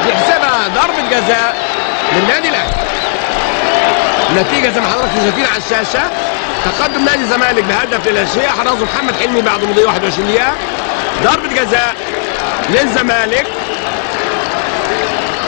يحسبها ضربة جزاء للنادي الأهلي. النتيجة زي ما حضراتكم شايفين على الشاشة تقدم نادي الزمالك بهدف للأشياء. حرزه محمد حلمي بعد مضي 21 دقيقة. ضربة جزاء للزمالك.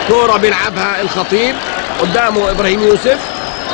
كورة بيلعبها الخطيب قدامه إبراهيم يوسف.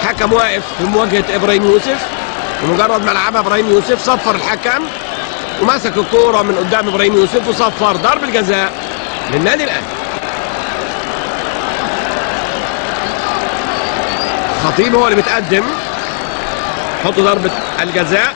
حكم واقف في مواجهة إبراهيم يوسف. بمجرد ما لعبها إبراهيم يوسف صفر الحكم. ومسك الكورة من قدام إبراهيم يوسف وصفر. ضربة جزاء للنادي الأهلي. خطيب هو اللي بيتقدم حط ضربة الجزاء.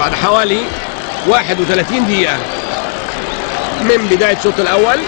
بعد حوالي 31 دقيقة من بداية الشوط الأول.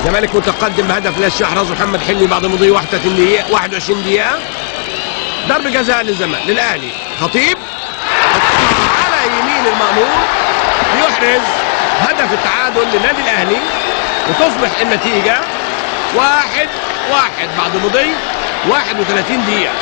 الزمالك متقدم بهدف أحرزه محمد حلمي بعد مضي 31 دقيقة 21 دقيقة. ضربة جزاء للزمالك للأهلي. خطيب على يمين المأمور يحرز هدف التعادل للنادي الأهلي وتصبح النتيجة واحد واحد بعد مضي 31 دقيقة.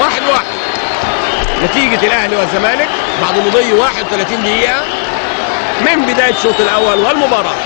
واحد واحد. نتيجة الأهلي والزمالك بعد مضي 31 دقيقة من بداية الشوط الأول والمباراة.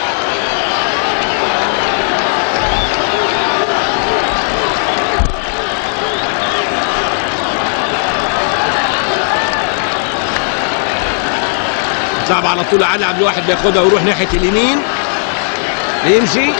صعب على طول علي عبد الواحد بياخدها ويروح ناحية اليمين. يمشي.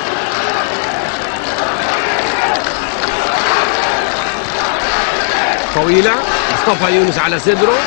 طويلة. مصطفى يونس على صدره.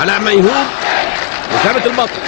علاء ميهوب وثابت البطل.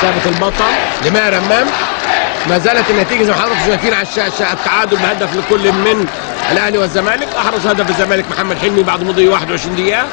ثابت البطل. لماهر أمام. ما زالت النتيجة زي ما حضراتكم شايفين على الشاشة. التعادل بهدف لكل من الأهلي والزمالك. احرز هدف الزمالك محمد حلمي بعد مضي 21 دقيقة.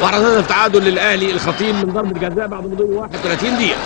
واحرز هدف تعادل للأهلي الخطيب من ضربة جزاء بعد مضي 31 دقيقة.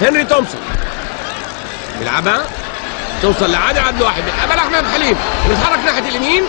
هنري تومسون بيلعبها. توصل لعادل عبد الواحد بيلعبها لأحمد حليم. بيتحرك ناحية اليمين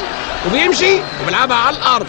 وبيمشي وبيلعبها على الأرض.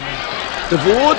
تفوت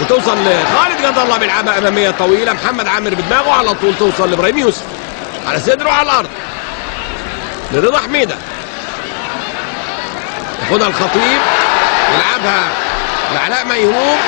وتوصل لخالد جد الله بيلعبها أمامية طويلة. محمد عامر بدماغه على طول توصل لإبراهيم يوسف. على صدره على الأرض. لرضا حميدة. ياخدها الخطيب يلعبها لعلاء ميهوب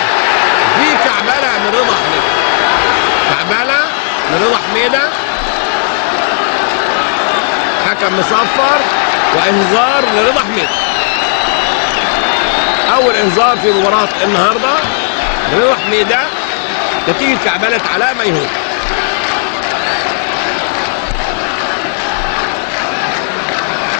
في كعبلة من رضا حميدة. كعبلة من رضا حميدة. حكم مصفر وإنذار لرضا حميدة. أول إنذار في مباراة النهارده رضا حميدة نتيجة كعبلة علاء ميهوب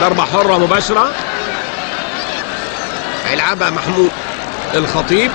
ضربة حرة مباشرة. هيلعبها محمود الخطيب.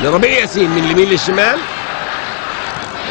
لربيع ياسين من اليمين للشمال.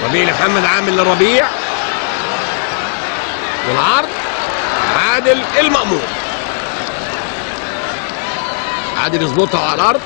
ربيع لمحمد عامل للربيع. والعرض عادل المأمور عادل يظبطها على الأرض.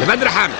لبدر حامد.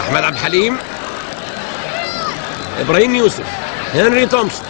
أحمد عبد الحليم. إبراهيم يوسف هنري تومسون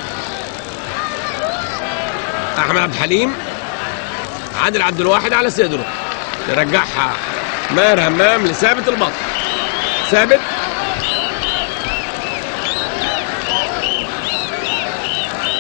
أحمد عبد الحليم عادل عبد الواحد على صدره. يرجعها ماهر همام لثابت البطل. ثابت.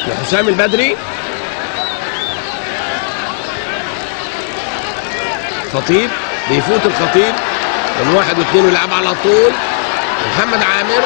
لحسام البدري. خطيب بيفوت الخطيب. من واحد واثنين ويلعب على طول. محمد عامر.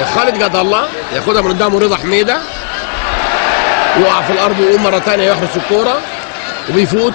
لخالد جد الله ياخدها من قدامه رضا حميدة يقع في الأرض ويقوم مرة ثانية يحرس الكورة وبيفوت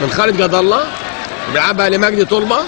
من خالد جد الله بيلعبها لمجدي طلبة.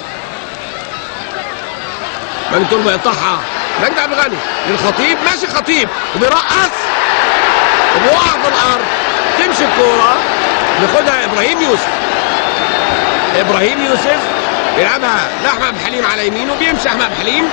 مجدي طلبة يقطعها مجدي عبد الغني للخطيب ماشي خطيب وبيرقص وبيقع في الأرض. تمشي الكورة بياخدها إبراهيم يوسف. إبراهيم يوسف بيلعبها لأحمد الحليم على يمينه بيمشي أحمد الحليم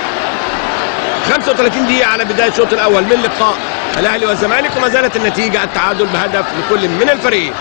35 دقيقة على بداية الشوط الأول من لقاء الأهلي والزمالك وما زالت النتيجة التعادل بهدف لكل من الفريقين.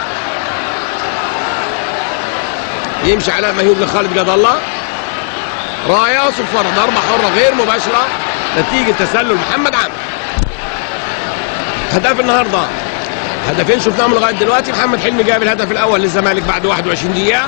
يمشي علاء ميهوب لخالد جد الله. راية صفر ضربة حرة غير مباشرة نتيجة تسلل محمد عامر. هدف النهارده هدفين شفناهم لغاية دلوقتي محمد حلمي جاب الهدف الأول للزمالك بعد 21 دقيقة.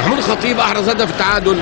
محمود الخطيب أحرز هدف التعادل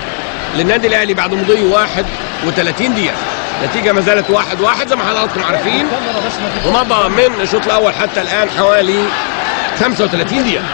للنادي الأهلي بعد مضي 31 دقيقة. نتيجة ما زالت واحد واحد زي ما حضراتكم عارفين. ومضى من الشوط الأول حتى الآن حوالي 35 دقيقة.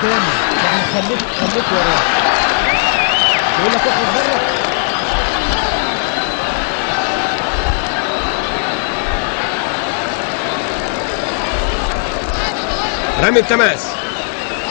رمي التماس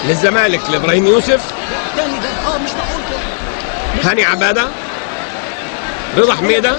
للزمالك لإبراهيم يوسف. هاني عبادة رضا محمود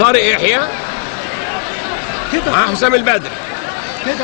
طارق يحيى. مع حسام البدري. كده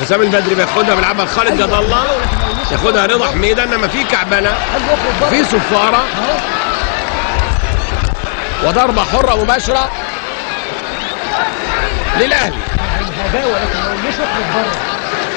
حسام البدري بياخدها بيلعبها لخالد جد الله. ياخدها رضا حميدة إنما في كعبلة قال له اخرج بره في صفارة. اهو وضربة حرة مباشرة للأهلي. الهداوه لكن ما قولوش اخرج بره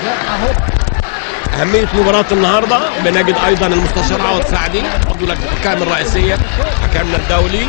لا اهو أهمية مباراة النهاردة بنجد أيضا المستشار عوض سعدي عضو لجنة الحكام الرئيسية حكامنا الدولي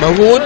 موجود.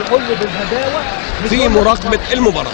يقول له بالهداوه في مراقبة المباراة.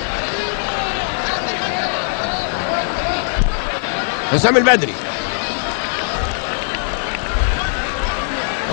حسام البدري.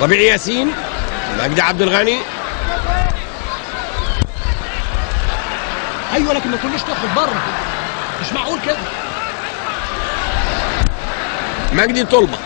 ربيع ياسين مجدي عبد الغني. أيوه لكن ما تقوليش تخرج بره. مش معقول كده. مجدي طلبة.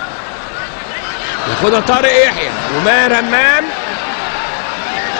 ياخدها طارق يحيى. وماهر همام.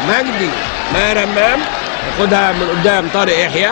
مجدي. ماهر همام ياخدها من قدام طارق يحيى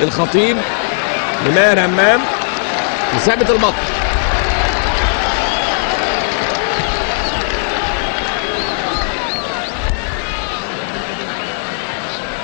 للخطيب. لماهر همام لثابت البطل.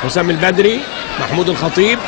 حسام البدري محمود الخطيب.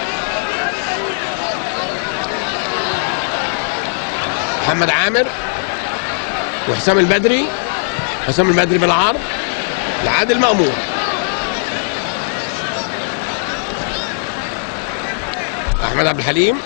محمد عامر. وحسام البدري. حسام البدري بالعرض. لعادل مأمور أحمد عبد الحليم.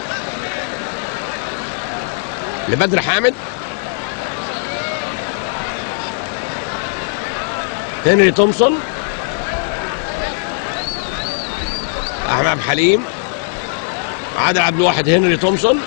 لبدر حامد. هنري تومسون. أحمد عبد الحليم. عادل عبد الواحد هنري تومسون.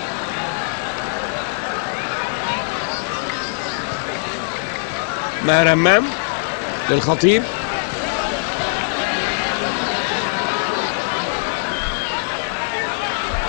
ماهر همام للخطيب.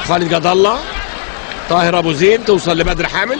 خالد جد الله طاهر أبو زيد توصل لبدر حامد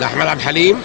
لأحمد عبد الحليم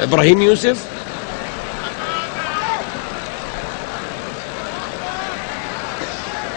إبراهيم يوسف.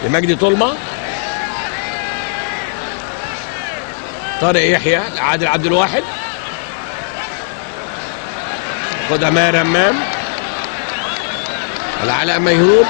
لمجدي طلمة. طارق يحيى لعادل عبد الواحد. خدها ماهر همام. على علاء ميهوب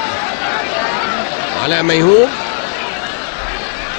علاء ميهوب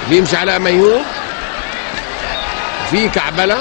بيمشي علاء ميهوب في كعبلة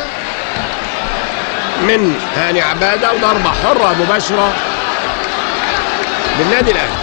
من هاني عبادة وضربة حرة مباشرة للنادي الأهلي.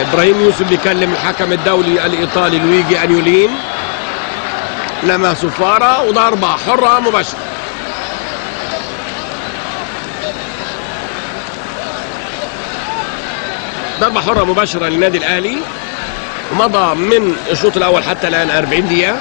إبراهيم يوسف بيكلم الحكم الدولي الإيطالي لويجي أنيولين لما صفاره وضربة حرة مباشرة. ضربة حرة مباشرة للنادي الأهلي. ومضى من الشوط الأول حتى الآن 40 دقيقة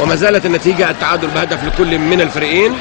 وما زالت النتيجة التعادل بهدف لكل من الفريقين.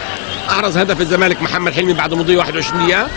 أحرز هدف الزمالك محمد حلمي بعد مضي 21 دقيقة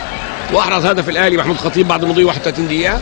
وأحرز هدف الأهلي محمود خطيب بعد مضي 31 دقيقة.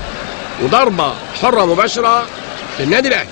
وضربة حرة مباشرة للنادي الأهلي.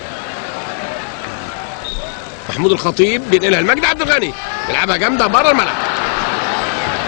محمود الخطيب بينقلها لمجدي عبد الغني بيلعبها جامدة بره الملعب.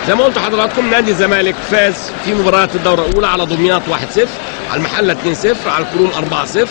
زي ما قلت لحضراتكم نادي الزمالك فاز في مباريات الدورة الأولى على دمياط 1-0 على المحلة 2-0 على الكروم 4-0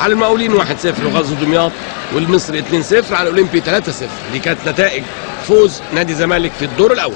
على المقاولين 1-0 وغزو دمياط والمصري 2-0 على الأولمبي 3-0 دي كانت نتائج فوز نادي الزمالك في الدور الأول.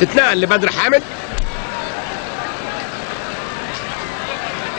تتنقل لبدر حامد.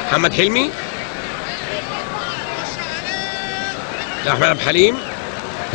محمد حلمي. لأحمد عبد الحليم.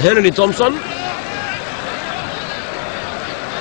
هنري تومسون.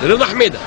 لرضا حميدة.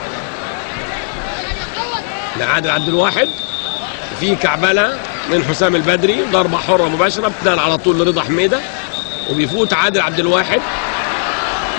لعادل عبد الواحد. في كعبلة من حسام البدري ضربة حرة مباشرة بتنال على طول لرضا حميدة وبيفوت عادل عبد الواحد.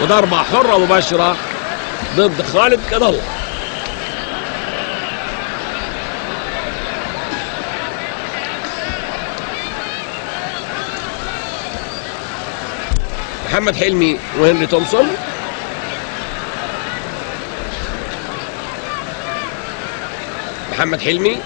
وضربة حرة مباشرة ضد خالد كدل محمد حلمي وهنري تومسون. محمد حلمي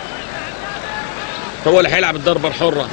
هو اللي هيلعب الضربة الحرة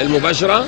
المباشرة.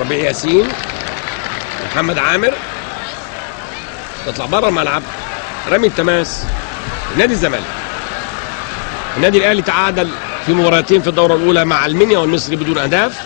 ربيع ياسين محمد عامر. تطلع بره الملعب. رمي التماس نادي الزمالك. النادي الأهلي تعادل في مباراتين في الدورة الأولى مع المنيا والمصري بدون أهداف.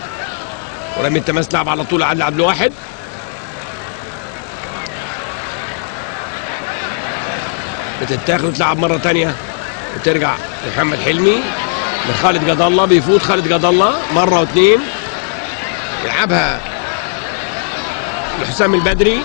ورمي التماس لعب على طول عادل عبد الواحد بتتاخد وتلعب مرة تانية. وترجع لمحمد حلمي لخالد جد الله بيفوت خالد جد الله مرة واثنين يلعبها لحسام البدري.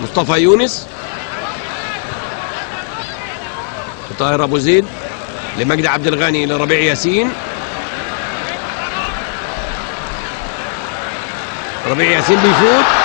مصطفى يونس. طاهر أبو زيد. لمجدي عبد الغني لربيع ياسين. ربيع ياسين بيفوت.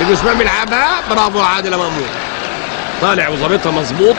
شمال بيلعبها برافو عادل مأمون طالع وظابطها مظبوط.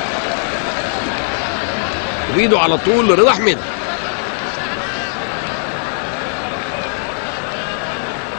وإيده على طول رضا حميد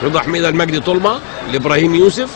رضا حميدة المجدي طلبة لإبراهيم يوسف.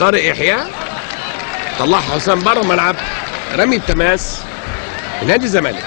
طارق يحيى طلعها حسام بره الملعب رمي التماس. نادي الزمالك.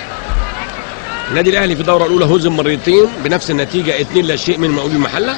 النادي الأهلي في الدورة الأولى هزم مرتين بنفس النتيجة 2 لا شيء من مقاولين المحلة.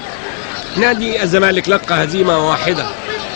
نادي الزمالك لقى هزيمة واحدة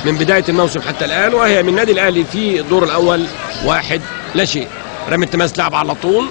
من بداية الموسم حتى الآن وهي من النادي الأهلي في الدور الأول واحد لا شيء. رمي التماس لعب على طول.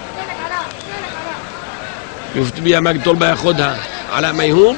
يفت بيها مجد طلبة ياخدها علاء ميهوب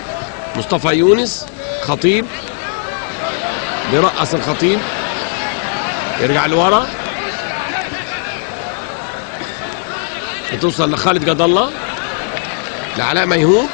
مصطفى يونس خطيب. بيرقص الخطيب. يرجع لورا. بتوصل لخالد جد الله لعلاء ميهوب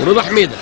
ورضا حميدة.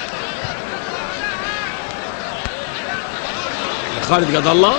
خالد جد الله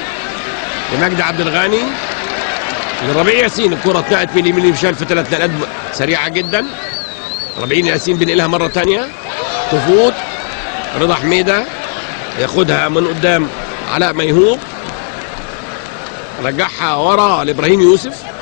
لمجدي عبد الغني لربيع ياسين الكرة اتنقلت من اليمين للشمال في ثلاث نقلات سريعة جدا. ربيع ياسين بينقلها مرة تانية. تفوت رضا حميدة ياخدها من قدام علاء ميهوب رجعها ورا لإبراهيم يوسف.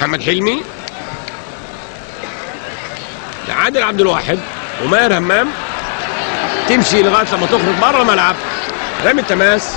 محمد حلمي. لعادل عبد الواحد وماهر همام تمشي لغاية لما تخرج بره الملعب. رامي التماس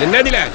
للنادي الأهلي.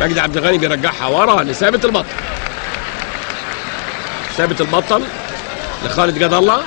مجدي عبد الغني بيرجعها ورا لثابت البطل. ثابت البطل لخالد جد الله.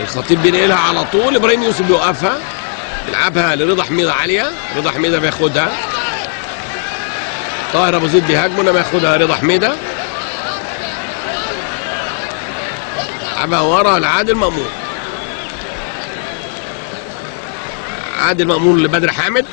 الخطيب بينقلها على طول إبراهيم يوسف بيوقفها. بيلعبها لرضا حميدة عاليه رضا حميدة بياخدها. طاهر أبو زيد بيهاجمه إنما ياخدها رضا حميدة. لعبها ورا لعادل مأمون. عادل مأمون لبدر حامد.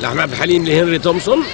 لأحمد حليم لهنري تومسون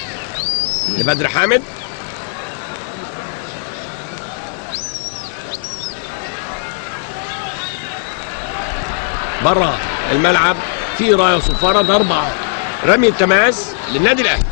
لبدر حامد. بره الملعب في راية صفارة ضربه رمي التماس للنادي الأهلي.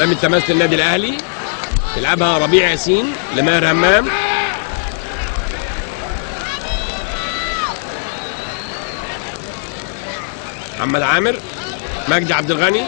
رمي التماس للنادي الأهلي. يلعبها ربيع ياسين لماهر همام. محمد عامر مجدي عبد الغني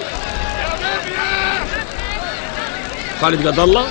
خالد جد الله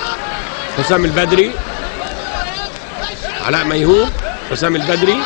حسام البدري علاء ميهوب حسام البدري.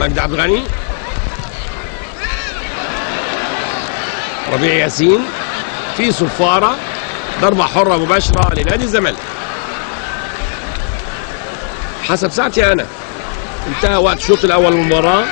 مجدي عبد الغني. ربيع ياسين. في صفارة ضربة حرة مباشرة لنادي الزمالك. حسب ساعتي أنا انتهى وقت الشوط الأول من المباراة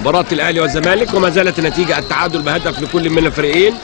مباراة الأهلي والزمالك وما زالت النتيجة التعادل بهدف لكل من الفريقين.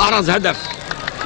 أحرز هدف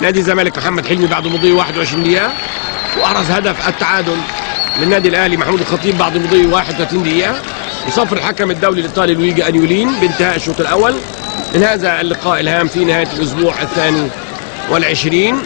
نادي الزمالك محمد حلمي بعد مضي 21 دقيقة. وأحرز هدف التعادل للنادي الأهلي محمود الخطيب بعد مضي 31 دقيقة. وصفر الحكم الدولي الإيطالي لويجي أنيولين بانتهاء الشوط الأول. من هذا اللقاء الهام في نهاية الأسبوع الثاني والعشرين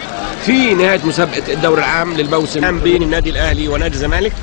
في نهاية مسابقة الدوري العام للموسم بين النادي الأهلي ونادي الزمالك.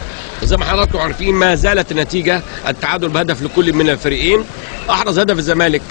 زي ما حضراتكم عارفين ما زالت النتيجة التعادل بهدف لكل من الفريقين. أحرز هدف الزمالك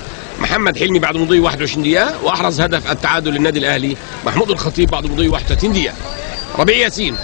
محمد حلمي بعد مضي 21 دقيقة وأحرز هدف التعادل للنادي الأهلي محمود الخطيب بعد مضي 31 دقيقة. ربيع ياسين.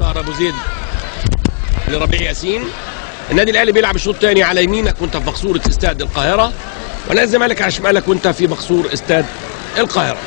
طاهر أبو زيد لربيع ياسين. النادي الأهلي بيلعب الشوط الثاني على يمينك وأنت في مقصوره استاد القاهرة ونادي الزمالك على شمالك وأنت في مقصور استاد القاهرة.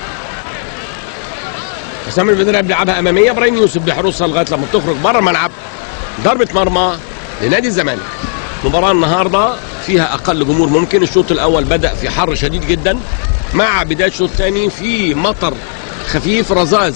حسام البدري بيلعبها أمامية إبراهيم يوسف بيحرسها لغاية لما تخرج بره الملعب. ضربة مرمى لنادي الزمالك. مباراة النهارده فيها أقل جمهور ممكن. الشوط الأول بدأ في حر شديد جدا مع بداية الشوط الثاني في مطر خفيف رذاذ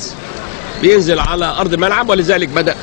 بينزل على أرض الملعب ولذلك بدأ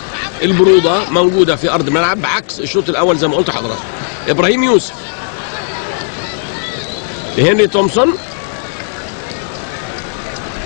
البرودة موجودة في أرض الملعب بعكس الشوط الأول زي ما قلت لحضرتك إبراهيم يوسف لهنري تومسون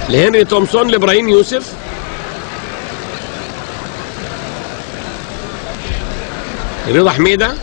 لهنري تومسون لإبراهيم يوسف. رضا حميدة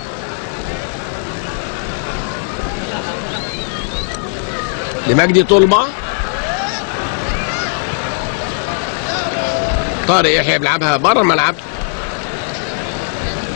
لمجدي طلبه طارق يحيى بيلعبها بره الملعب.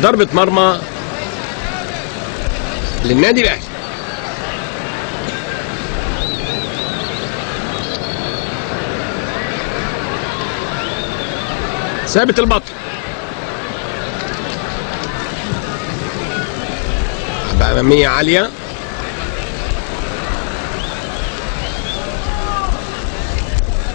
ضربة مرمى للنادي الأهلي. ثابت البطل. بأمامية عالية.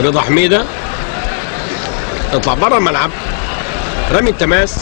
رضا حميدة. اطلع بره الملعب. رمي التماس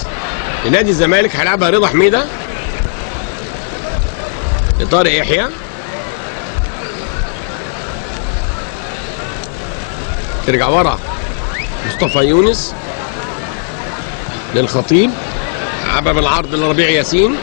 لنادي الزمالك هيلعبها رضا حميدة. لطارق يحيى ترجع ورا مصطفى يونس للخطيب. لعبها بالعرض لربيع ياسين.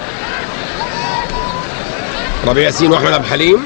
ربيع ياسين وأحمد عبد الحليم.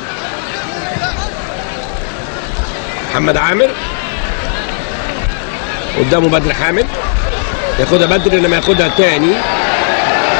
محمد عامر. قدامه بدر حامد. ياخدها بدر لما ياخدها تاني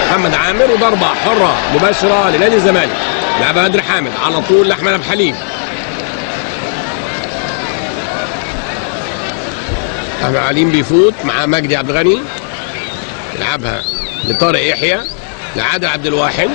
محمد عامر وضربة حرة مباشرة لنادي الزمالك. لعبها بدر حامد على طول لأحمد ابو حليم أحمد عليم بيفوت مع مجدي عبد الغني. يلعبها لطارق يحيى لعادل عبد الواحد.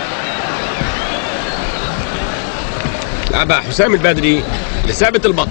لعبها حسام البدري لثابت البطل.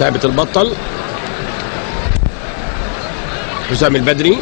ثابت البطل. حسام البدري.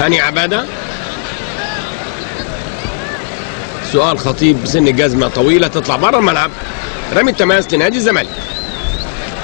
هاني عبادة. سؤال خطيب بسن الجزمه طويلة تطلع بره الملعب. رمي التماس لنادي الزمالك.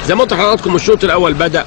زي ما قلت لحضراتكم الشوط الأول بدأ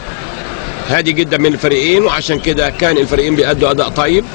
هادي جدا من الفريقين وعشان كده كان الفريقين بيأدوا أداء طيب.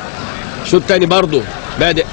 الشوط الثاني برضه بادئ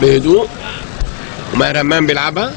بهدوء. وماهر همام بيلعبها.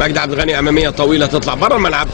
مجدي عبد الغني أمامية طويلة تطلع بره الملعب.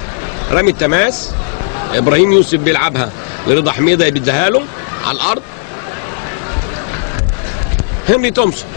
رمي التماس. إبراهيم يوسف بيلعبها لرضا حميدة بيديها له على الأرض. هنري تومسون.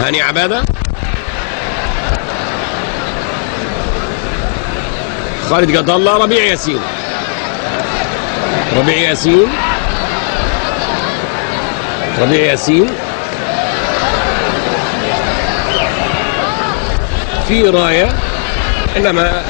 هاني عبادة. خالد جد الله. ربيع ياسين. ربيع ياسين. ربيع ياسين. في راية انما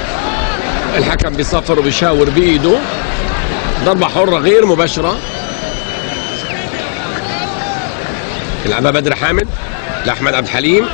الحكم بيصفر وبيشاور بإيده. ضربة حرة غير مباشرة. يلعبها بدر حامد لأحمد عبد الحليم.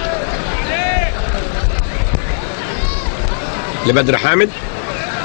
لبدر حامد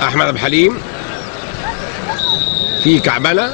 أحمد عبد الحليم. في كعبلة.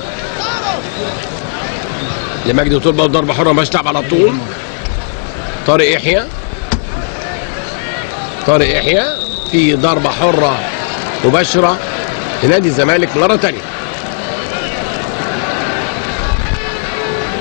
لمجدي طلبه وضربه حرة مش تلعب على طول. طارق يحيى طارق يحيى في ضربة حرة مباشرة لنادي الزمالك مرة ثانية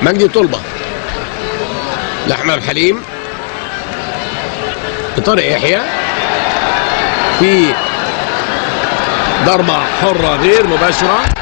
مجدي طلبة. لأحمد الحليم. لطارق يحيى في ضربة حرة غير مباشرة.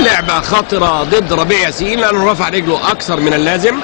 لعبة خطرة ضد ربيع ياسين لأنه رفع رجله أكثر من اللازم.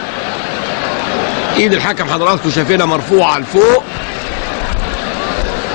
إيد الحكم حضراتكم شايفينها مرفوعة لفوق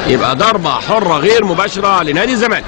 يبقى ضربة حرة غير مباشرة لنادي الزمالك.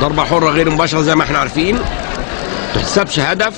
ضربة حرة غير مباشرة زي ما إحنا عارفين. تحسبش هدف.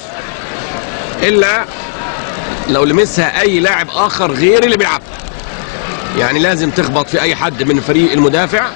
إلا لو لمسها أي لاعب آخر غير اللي بيلعب يعني لازم تخبط في أي حد من فريق المدافع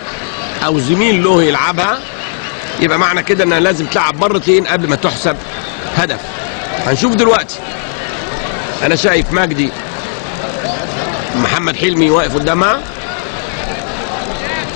أو زميل له يلعبها. يبقى معنى كده انها لازم تلعب مرتين قبل ما تحسب هدف. هنشوف دلوقتي. أنا شايف مجدي محمد حلمي واقف قدامها.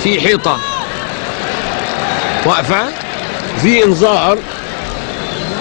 في حيطة واقفة. في إنذار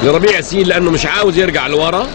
لربيع ياسين لأنه مش عاوز يرجع لورا.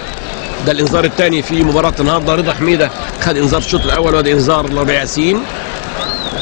ده الإنذار الثاني في مباراة النهارده. رضا حميدة خد إنذار الشوط الأول وده إنذار لربيع ياسين.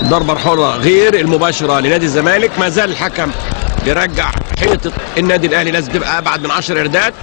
الضربه الحره غير المباشرة لنادي الزمالك. ما زال الحكم بيرجع حيطة النادي الأهلي لازم تبقى ابعد من 10 إرداد.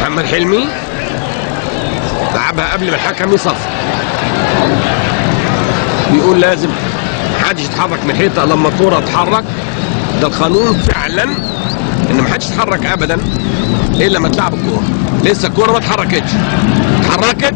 محمد حلمي لعبها قبل ما الحكم يصفر بيقول لازم محدش يتحرك من الحيطه لما الكوره تتحرك. ده القانون فعلا. ان محدش يتحرك ابدا إلا لما تلعب الكورة. لسه الكورة ما اتحركتش اتحركت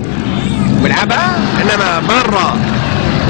بيلعبها إنما بره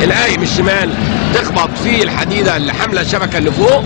القايم الشمال تخبط في الحديدة اللي حامله الشبكة اللي فوق.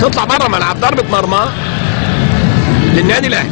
تطلع بره ملعب ضربة مرمى للنادي الأهلي.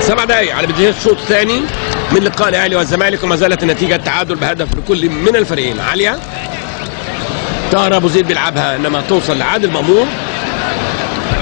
سبع دقايق على بداية الشوط الثاني من لقاء الأهلي والزمالك وما زالت النتيجة التعادل بهدف لكل من الفريقين. عاليه طاهر أبو زيد بيلعبها انما توصل لعادل مأمور.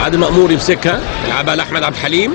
عادل مأمور يمسكها يلعبها لأحمد عبد الحليم.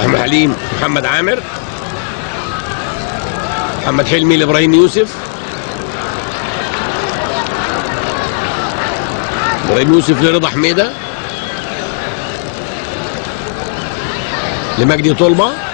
أحمد حليم محمد عامر. محمد حلمي لإبراهيم يوسف. إبراهيم يوسف لرضا حميدة. لمجدي طلبة.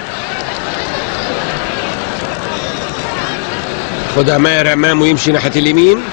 خدها ماهر إمام ويمشي ناحية اليمين.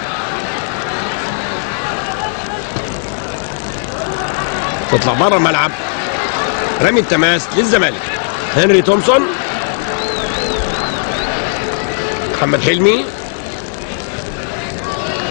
تطلع بره الملعب. رمي التماس للزمالك. هنري تومسون. محمد حلمي.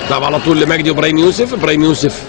لعب على طول لمجدي إبراهيم يوسف. إبراهيم يوسف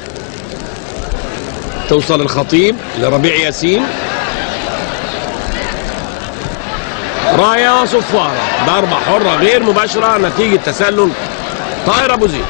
توصل الخطيب لربيع ياسين. راية صفارة. ضربة حرة غير مباشرة نتيجة تسلل طاهر أبو زيد.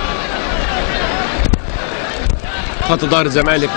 خط ظهر الزمالك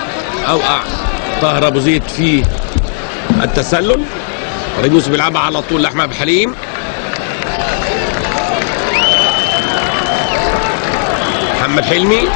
أوقع طاهر أبو زيد في التسلل. يوسف بيلعبها على طول لأحمد الحليم محمد حلمي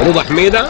رضا حميدة.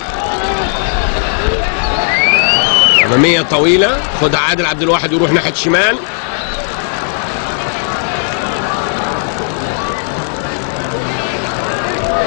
أمامية طويلة خدها عادل عبد الواحد يروح ناحية الشمال.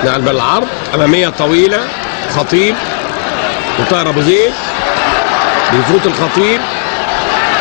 نقل بالعرض. أمامية طويلة خطيب وطاهر أبو زيد. بيفوت الخطيب.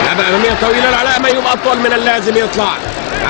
لعبة أمامية طويلة العلاء يبقى أطول من اللازم يطلع.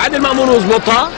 عادل مأمون يظبطها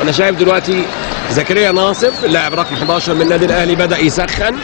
وأنا شايف دلوقتي زكريا ناصف اللاعب رقم 11 من النادي الأهلي بدأ يسخن.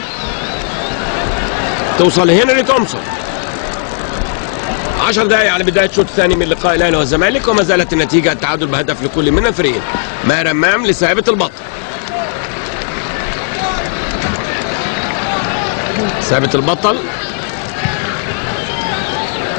توصل هنري تومسون. 10 دقائق على بداية الشوط الثاني من لقاء الأهلي والزمالك وما زالت النتيجة التعادل بهدف لكل من الفريقين. ماهر أمام لسائبه البطل. ثابت البطل.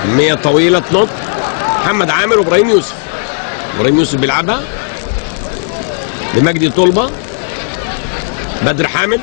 100 طويلة تنط محمد عامر وإبراهيم يوسف. إبراهيم يوسف بيلعبها. لمجدي طلبة. بدر حامد.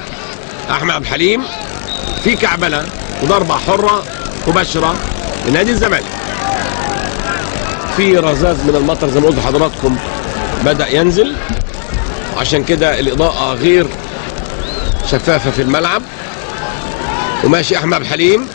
أحمد عبد الحليم. في كعبلة وضربة حرة مباشرة لنادي الزمالك. في رذاذ من المطر زي ما قلت لحضراتكم بدأ ينزل. عشان كده الإضاءة غير شفافة في الملعب. وماشي احمد عبد الحليم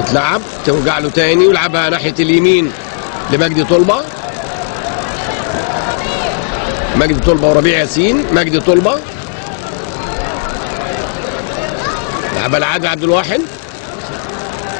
اتلعب ترجع له تاني ويلعبها ناحية اليمين لمجدي طلبة. مجدي طلبة وربيع ياسين مجدي طلبة. لعبها لعادل عبد الواحد.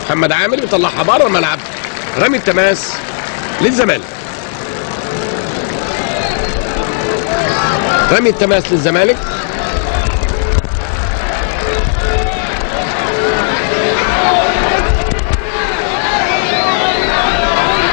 محمد عامر بيطلعها بره الملعب. رمي التماس للزمالك. رمي التماس للزمالك.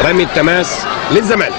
رمي التماس للزمالك.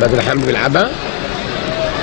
بدر حمدي بيلعبها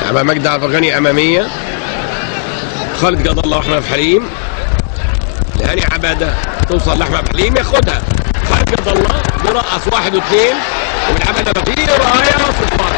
لعبها مجدي عبد الغني أمامية. خالد جد الله واحمد الحليم لهاني عبادة توصل لاحمد الحليم ياخدها. خالد جد الله بيرقص واحد واثنين. وبيلعبها لما في رايه صفار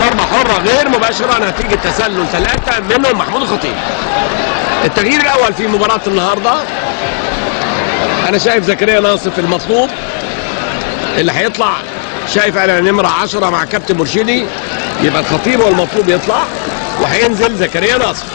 ضربة حرة غير مباشرة نتيجة تسلل ثلاثة منهم محمود الخطيب. التغيير الأول في مباراة النهارده. أنا شايف زكريا ناصف المطلوب اللي هيطلع شايف أنا نمرة 10 مع كابتن مرشدي يبقى الخطيب هو المطلوب يطلع وهينزل زكريا ناصف.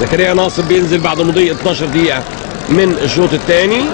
زكريا ناصر بينزل بعد مضي 12 دقيقة من الشوط الثاني.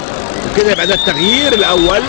وكده يبقى ده التغيير الأول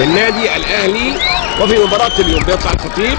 للنادي الأهلي. وفي مباراة اليوم بيطلع الخطيب.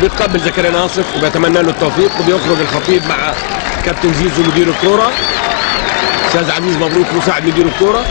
بيتقبل زكريا ناصف وبيتمنى له التوفيق وبيخرج الخطيب مع كابتن زيزو مدير الكورة. أستاذ عزيز مبروك مساعد مدير الكورة.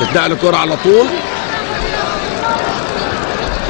بتنقل الكورة على طول.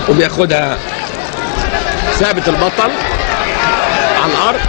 وبياخدها ثابت البطل على الأرض.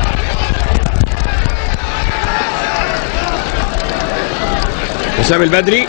حسام البدري.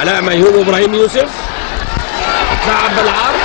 علاء ميهوب وابراهيم يوسف. لعب بالعرض.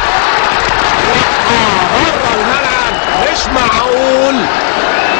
بره الملعب مش معقول.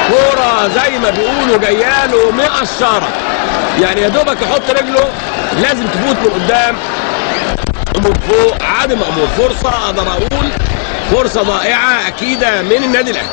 كورة زي ما بيقولوا جاية له مقشره يعني يا دوبك يحط رجله لازم تفوت من قدام. من فوق عادل مأمور. فرصة أقدر أقول فرصة ضائعة أكيدة من النادي الأهلي.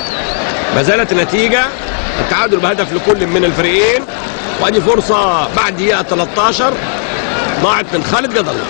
ما زالت النتيجة التعادل بهدف لكل من الفريقين. وأدي فرصة بعد دقيقة 13 ضاعت من خالد جد الله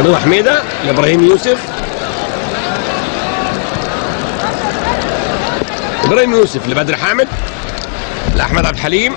رضا حميدة لابراهيم يوسف. إبراهيم يوسف لبدر حامد. لأحمد عبد الحليم.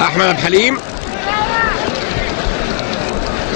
أحمد عبد الحليم.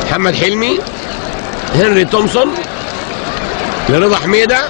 محمد حلمي. هنري تومسون. لرضا حميدة.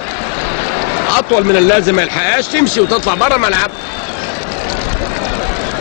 أطول من اللازم ما يلحقهاش تمشي وتطلع بره الملعب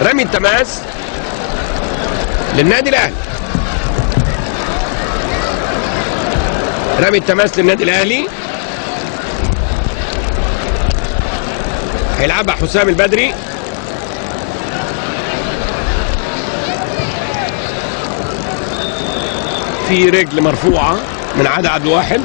رمي التماس. للنادي الأهلي. رمي التماس للنادي الأهلي. هيلعبها حسام البدري. في رجل مرفوعة من عادة عبد الواحد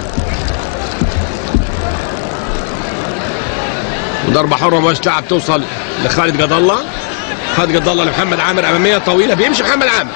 وضربة حرة مباشرة تلعب توصل لخالد جد الله. خالد جد الله لمحمد عامر أمامية طويلة بيمشي محمد عامر.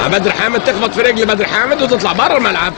مع بدر حامد تخبط في رجل بدر حامد وتطلع بره الملعب.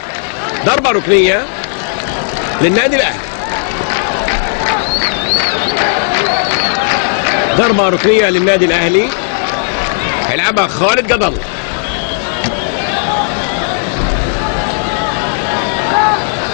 ضربة ركنية للنادي الأهلي. ضربة ركنية للنادي الأهلي. هيلعبها خالد جد الله.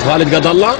خالد جد الله.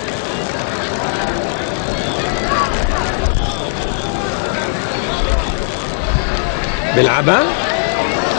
بيلعبها.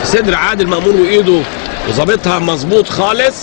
صدر عادل مأمون وإيده وظابطها مظبوط خالص.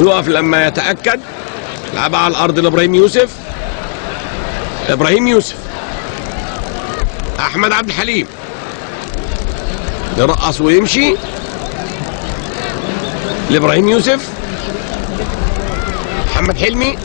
يقف لما يتأكد. لعبها على الأرض لإبراهيم يوسف. إبراهيم يوسف. أحمد عبد الحليم. يرقص ويمشي. لإبراهيم يوسف. محمد حلمي.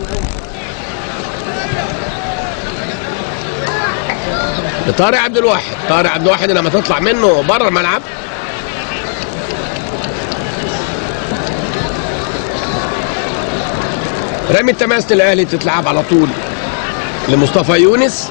لطارق عبد الواحد. طارق عبد الواحد لما تطلع منه بره الملعب. رمي التماس للأهلي تتلعب على طول لمصطفى يونس.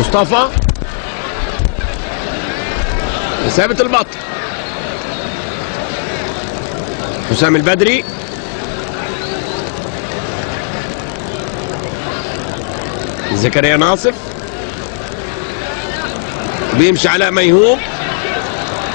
مصطفى. لثابت البطل. حسام البدري. زكريا ناصف. بيمشي علاء ميهوب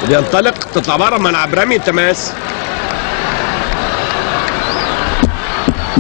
بينطلق تطلع بره ملعب رمي التماس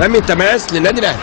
رمي التماس للنادي الأهلي.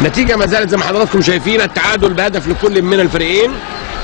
النتيجه ما زالت زي ما حضراتكم شايفين التعادل بهدف لكل من الفريقين.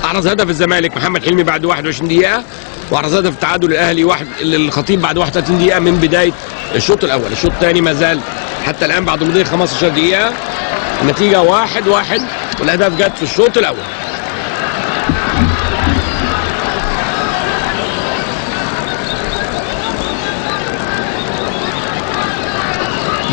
احرز هدف الزمالك محمد حلمي بعد 21 دقيقة واحرز هدف التعادل الأهلي واحد للخطيب بعد 31 دقيقة من بداية الشوط الأول. الشوط الثاني ما زال حتى الآن بعد مضي 15 دقيقة. النتيجه واحد واحد والأهداف جت في الشوط الأول.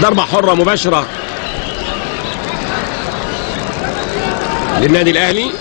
ضربة حرة مباشرة للنادي الأهلي.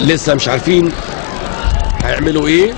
لسه مش عارفين هيعملوا إيه.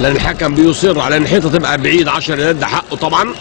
لأن الحكم بيصر على إن الحيطه تبقى بعيد 10 يد ده حقه طبعا.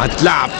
هتلعب.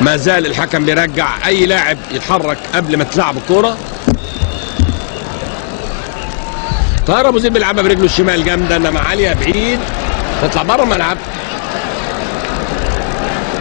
ما زال الحكم بيرجع أي لاعب يتحرك قبل ما تلعب الكورة. طاهر أبو زيد بيلعبها برجله الشمال جامدة إنما عالية بعيد. تطلع بره الملعب.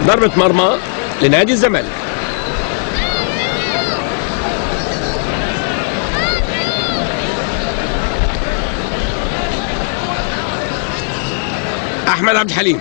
ضربة مرمى لنادي الزمالك. أحمد عبد الحليم.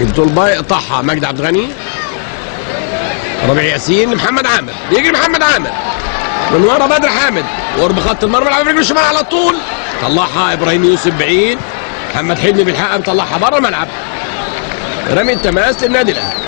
مجدي طلباي قطعها مجدي عبد الغني. ربيع ياسين محمد عامر. بيجري محمد عامر. من ورا بدر حامد. قرب خط المرمى لعب رجله الشمال على طول. طلعها إبراهيم يوسف بعيد. محمد حلمي بيلحقها مطلعها بره الملعب. رمي التماس للنادي الأهلي.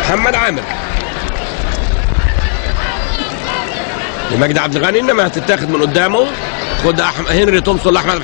محمد عامر. لمجدي عبد الغني إنما هتتاخد من قدامه. خد. هنري تومسون لأحمد عبد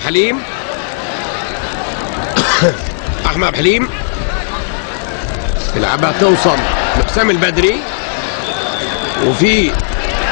عبد الحليم يلعبها توصل لحسام البدري. وفي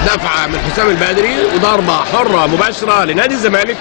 دفعة من حسام البدري وضربة حرة مباشرة لنادي الزمالك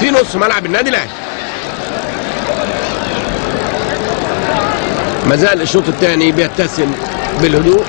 في نص ملعب النادي الأهلي. ما زال الشوط الثاني بيتسم بالهدوء.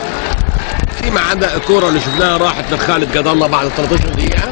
فيما عدا الكرة اللي شفناها راحت لخالد جد الله بعد 13 دقيقة.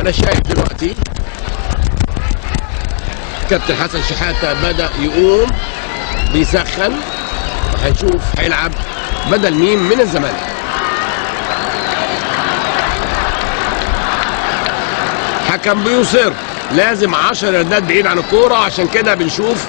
أنا شايف دلوقتي كابتن حسن شحاتة بدأ يقوم بيسخن وهنشوف هيلعب بدل مين؟ من الزمالك. حكم بيصر لازم 10 يردات بعيد عن الكورة عشان كده بنشوف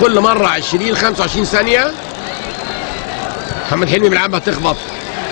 كل مرة 20 25 ثانية محمد حلمي بيلعبها تخبط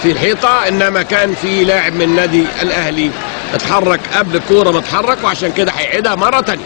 في الحيطة إنما كان في لاعب من نادي الأهلي اتحرك قبل الكورة ما اتحرك وعشان كده هيعيدها مرة ثانية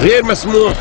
غير مسموح.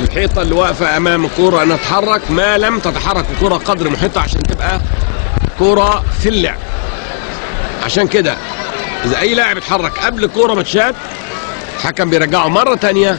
الحيطة اللي واقفة أمام الكورة انها تتحرك ما لم تتحرك الكورة قدر محيطها عشان تبقى كورة في اللعب. عشان كده إذا أي لاعب اتحرك قبل الكوره ما تشات الحكم بيرجعه مرة تانية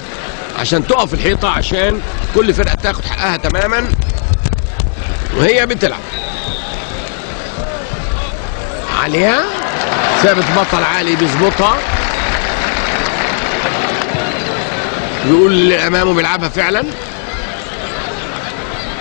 عشان تقف الحيطة عشان كل فرقة تاخد حقها تماما وهي بتلعب. عليها؟ ثابت بطل عالي بيظبطها. بيقول اللي امامه بيلعبها فعلا.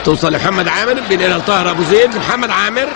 توصل لمحمد عامر بينقلها لطاهر أبو زيد. محمد عامر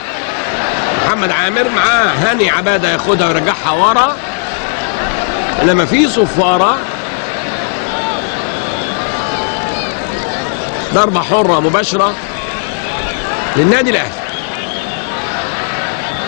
محمد عامر معاه هاني عبادة ياخدها ويرجعها ورا. إنما في صفاره ضربة حرة مباشرة للنادي الأهلي.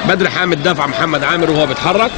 بدر حامد دفع محمد عامر وهو بيتحرك.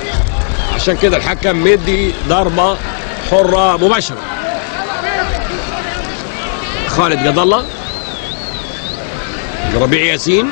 عشان كده الحكم مدي ضربة حرة مباشرة. خالد جد الله. ربيع ياسين.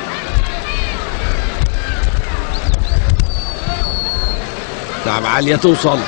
لعب عالية توصل.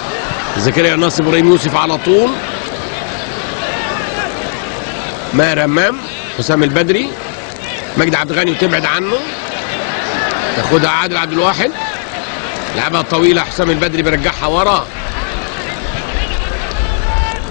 زكريا ناصر إبراهيم يوسف على طول. ماهر همام حسام البدري. مجدي عبد الغني وتبعد عنه. تاخدها عادل عبد الواحد. لعبها طويلة حسام البدري بيرجعها ورا.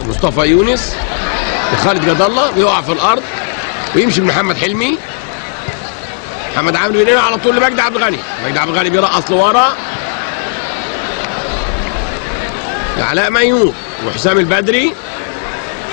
مصطفى يونس. لخالد جاد الله بيقع في الأرض ويمشي محمد حلمي. محمد عامر بينقلها على طول لمجدي عبد الغني. مجدي عبد الغني بيرقص لورا. علاء ميهوب وحسام البدري.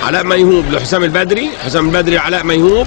علاء ميهوب لحسام البدري. حسام البدري علاء ميهوب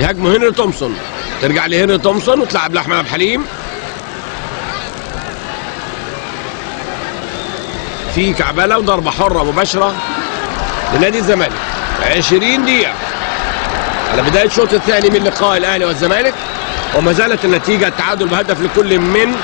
يهاجموا هنري تومسون. ترجع لهنري تومسون وتلعب لأحمد عبد الحليم. في كعبله وضربة حرة مباشرة لنادي الزمالك. 20 دقيقة. على بداية الشوط الثاني من لقاء الأهلي والزمالك وما زالت النتيجة التعادل بهدف لكل من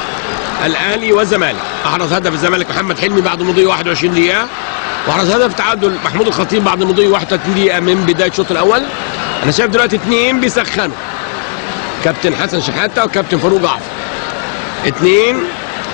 الأهلي والزمالك. أحرز هدف الزمالك محمد حلمي بعد مضي 21 دقيقة وأحرز هدف تعادل محمود الخطيب بعد مضي 31 دقيقة من بداية الشوط الأول. أنا شايف دلوقتي اثنين بيسخنوا. كابتن حسن شحاتة وكابتن فاروق جعفر اثنين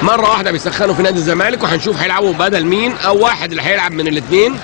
مرة واحدة بيسخنوا في نادي الزمالك وهنشوف هيلعبوا بدل مين أو واحد اللي هيلعب من الاثنين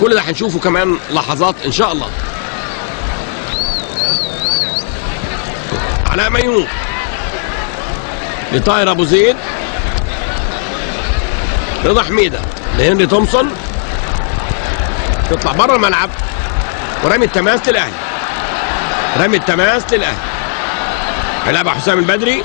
كل ده هنشوفه كمان لحظات إن شاء الله. علاء ميمون لطاهر أبو زيد. رضا حميده لهنري تومسون. تطلع بره الملعب. ورمي التماس للأهلي. رمي التماس للأهلي. هيلعبها حسام البدري.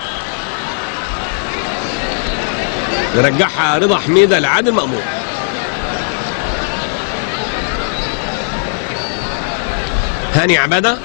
يرجعها رضا حميدة لعادل مأمون. هاني عبادة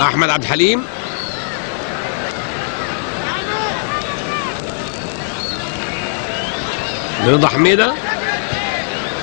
أحمد عبد الحليم. لرضا حميدة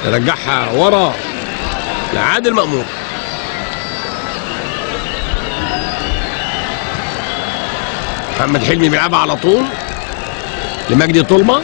يرجعها ورا لعادل مأمور. محمد حلمي بيلعبها على طول لمجدي طلمة.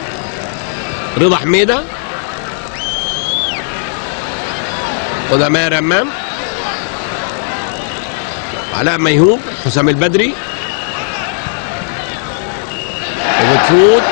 رضا حميدة. وده ماهر امام علاء ميهوب حسام البدري. وبتفوت.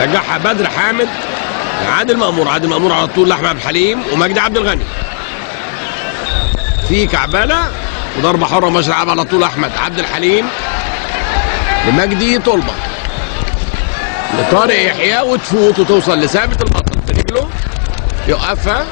رجعها بدر حامد. عادل مأمور عادل مأمور على طول لأحمد عبد الحليم ومجدي عبد الغني. في كعبالة وضربة حرة مشرع على طول أحمد عبد الحليم. لمجدي طلبة. لطارق يحيى وتفوت وتوصل لثابت البطل برجله يوقفها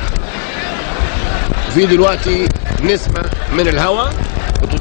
وفي دلوقتي نسمة من الهواء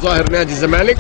بتظاهر نادي الزمالك.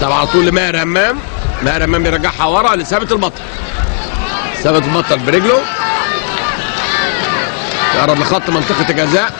طبعا على طول لماهر همام. ماهر همام بيرجعها ورا لثابت البطل. ثابت البطل برجله. يقرب لخط منطقة الجزاء.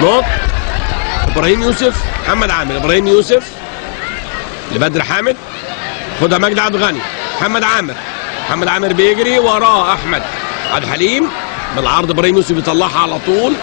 نقط إبراهيم يوسف. محمد عامر. إبراهيم يوسف. لبدر حامد. خدها مجدي عبد الغني. محمد عامر. محمد عامر بيجري وراه أحمد. عبد الحليم. بالعرض إبراهيم يوسف يطلعها على طول.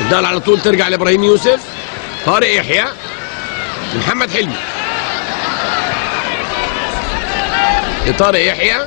النقل على طول ترجع لإبراهيم يوسف. طارق يحيى. محمد حلمي. لطارق يحيى.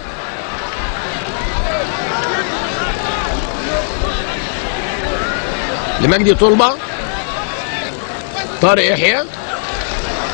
لمجدي طلبة. طارق يحيى.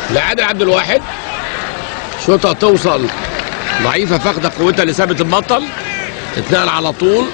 لعادل عبد الواحد. شوطة توصل ضعيفة فاقدة قوتها لثابت البطل. اتنقل على طول.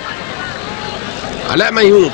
علاء ميهوب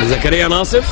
لزكريا ناصف.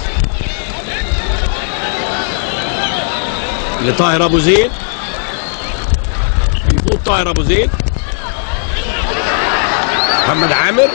لطاهر أبو زيد. بيفوت طاهر أبو زيد. محمد عامر.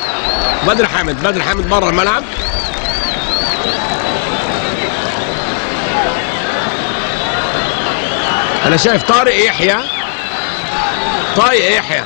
بدر حامد. بدر حامد بره الملعب. أنا شايف طارق يحيى. طارق يحيى.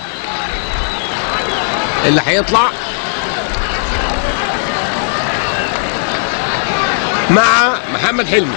اللي هيطلع. مع محمد حلمي.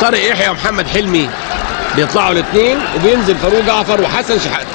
طارق يحيى ومحمد حلمي بيطلعوا الاثنين وبينزل فاروق جعفر وحسن شحاته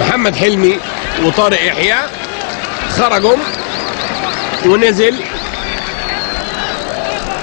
محمد حلمي وطارق يحيى خرجوا ونزل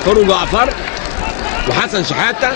فاروق جعفر وحسن شحاته.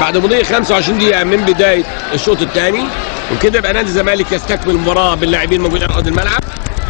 بعد مضي 25 دقيقة من بداية الشوط الثاني وكده يبقى نادي الزمالك يستكمل المباراة باللاعبين موجودين على أرض الملعب.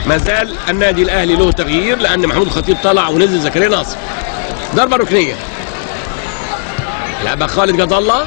ما زال النادي الأهلي له تغيير لأن محمود الخطيب طلع ونزل زكريا ناصر. ضربة ركنية. لعبها خالد جد الله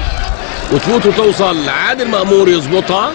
وتفوت وتوصل عادل مأمور يظبطها.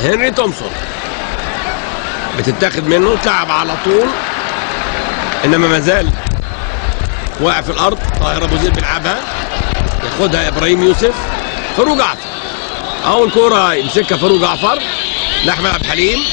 هنري تومسون. بتتاخد منه تلعب على طول. إنما ما زال واقع في الأرض طاهر أبو زيد بيلعبها. ياخدها إبراهيم يوسف. فاروق جعفر أول كورة يمسكها فاروق جعفر لأحمد عبد الحليم.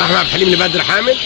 احمد عبد الحليم لبدر حامد.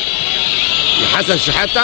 لحسن شحاتة.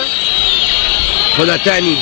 خدها تاني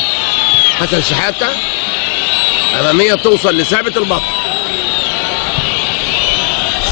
حسن شحاتة. أمامية توصل لثابت البطل.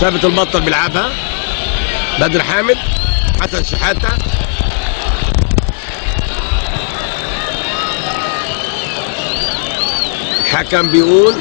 ثابت البطل بيلعبها. بدر حامد حسن شحاتة. الحكم بيقول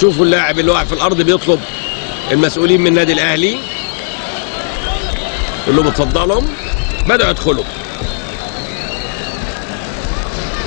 شوفوا اللاعب اللي واقع في الأرض بيطلب المسؤولين من النادي الأهلي. يقول لهم اتفضلوا بدأوا يدخلوا.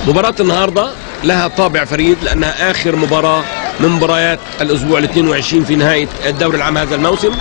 مباراة النهاردة لها طابع فريد لأنها آخر مباراة من مباريات الأسبوع ال 22 في نهاية الدوري العام هذا الموسم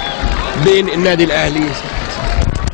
بين النادي الأهلي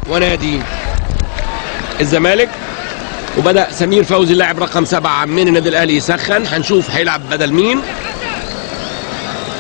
ونادي الزمالك. وبدأ سمير فوزي اللاعب رقم سبعة من النادي الأهلي يسخن. هنشوف هيلعب بدل مين.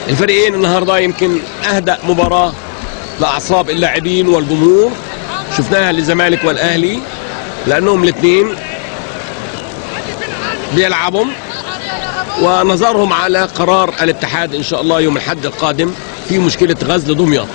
الفريقين النهارده يمكن أهدأ مباراة لأعصاب اللاعبين والجمهور. شفناها للزمالك والأهلي لأنهم الاثنين بيلعبوا ونظرهم على قرار الاتحاد إن شاء الله يوم الأحد القادم في مشكلة غزل دمياط.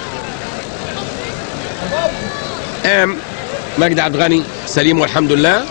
قام مجدي عبد الغني سليم والحمد لله.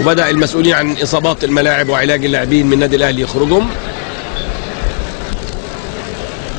وبدأ المسؤولين عن إصابات الملاعب وعلاج اللاعبين من النادي الأهلي يخرجوا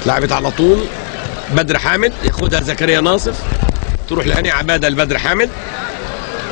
لعبت على طول. بدر حامد ياخدها زكريا ناصف. تروح لهاني عباده لبدر حامد.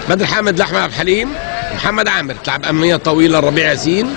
بدر حامد لاحمد عبد الحليم. محمد عامر تلعب اماميه طويلة لربيع ياسين.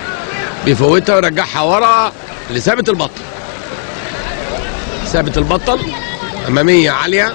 بيفوتها ويرجعها ورا لثابت البطل. ثابت البطل أمامية عالية.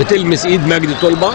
بتلمس إيد مجدي طلبة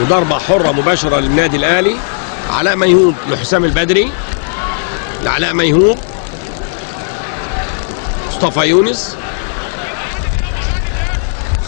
وضربة حرة مباشرة للنادي الأهلي. علاء ميهوب لحسام البدري. لعلاء ميهوب. مصطفى يونس.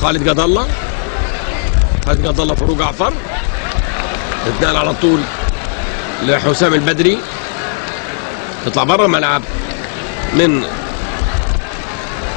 خالد جد الله. خالد جد الله فاروق جعفر اتنقل على طول لحسام البدري. تطلع بره الملعب من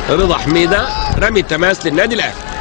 رضا حميدة. رمي التماس للنادي الأهلي.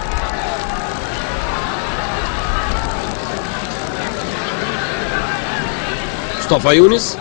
مصطفى يونس.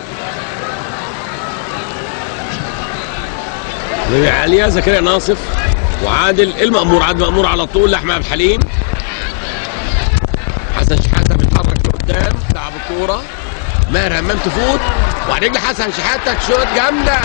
رمي عاليه زكريا ناصف وعادل المأمور عادل مأمور على طول لأحمد عبد الحليم. حسن شحاتة بيتحرك لقدام لعب الكورة. ماهر همام تفوت وعلى رجل حسن شحاتة شوط جامدة.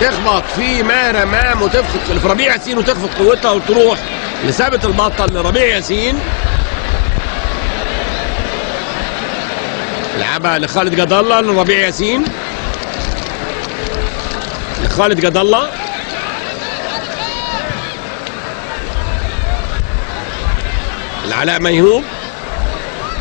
تخبط في ماهر همام وتفقد في ربيع ياسين وتخفض قوتها وتروح لثابت البطل لربيع ياسين. يلعبها لخالد جد الله لربيع ياسين. لخالد جد الله العلاء ميهوب.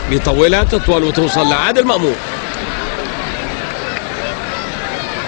بيطولها تطول وتوصل لعادل مأمور.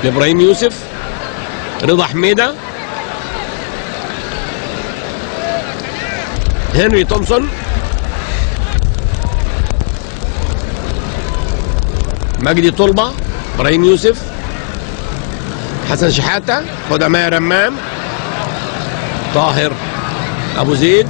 لإبراهيم يوسف. رضا حميدة. هنري تومسون. مجدي طلبة إبراهيم يوسف حسن شحاتة ماهر رمام طاهر أبو زيد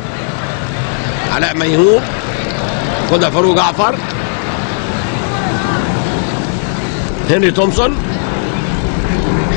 علاء ميهوب خدها فاروق جعفر هنري تومسون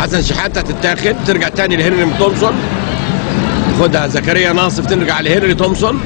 حسن شحاتة تتاخد ترجع تاني لهنري تومسون خدها زكريا ناصف ترجع لهنري تومسون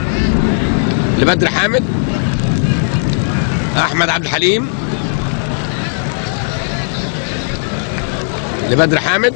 لبدر حامد أحمد عبد الحليم لبدر حامد.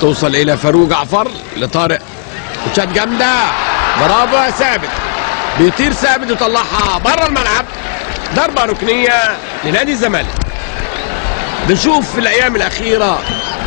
توصل إلى فاروق جعفر لطارق. وشات جامدة. برافو يا ثابت. بيطير ثابت ويطلعها بره الملعب. ضربة ركنية لنادي الزمالك. بنشوف في الأيام الأخيرة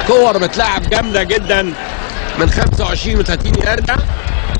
كور بتلعب جامدة جدا. من 25 و30 ياردة.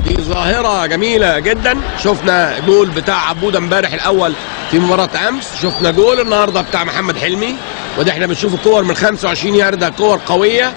دي ظاهرة جميلة جدا. شفنا جول بتاع عبوده امبارح الأول في مباراة أمس. شفنا جول النهارده بتاع محمد حلمي. وده إحنا بنشوف الكور من 25 ياردة كور قوية.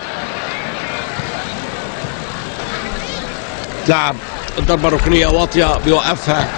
تلعب الضربة الركنية واطية بيوقفها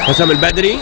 حسام البدري.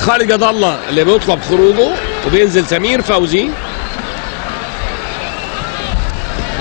خالد جد الله اللي بيطلب خروجه وبينزل سمير فوزي.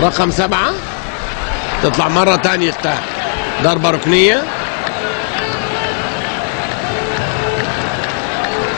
رقم سبعة. تطلع مرة تانية ضربة ركنية.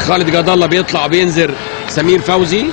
خالد جد الله بيطلع وبينزل سمير فوزي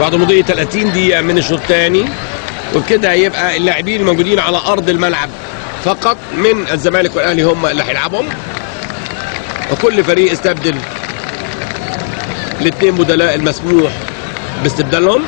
بعد مضي 30 دقيقة من الشوط الثاني. وبكده يبقى اللاعبين الموجودين على أرض الملعب فقط من الزمالك والأهلي هم اللي هيلعبهم وكل فريق استبدل الاثنين بدلاء المسموح باستبدالهم.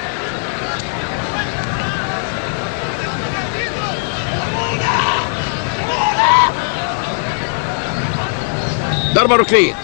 ضربة ركنية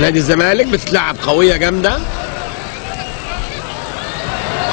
نادي الزمالك بتتلعب قوية جامدة.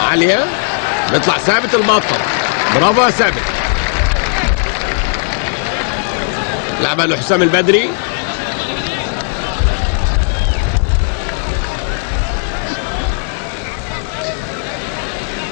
عالية. بيطلع ثابت البطل برافو يا ثابت. لعبها لحسام البدري.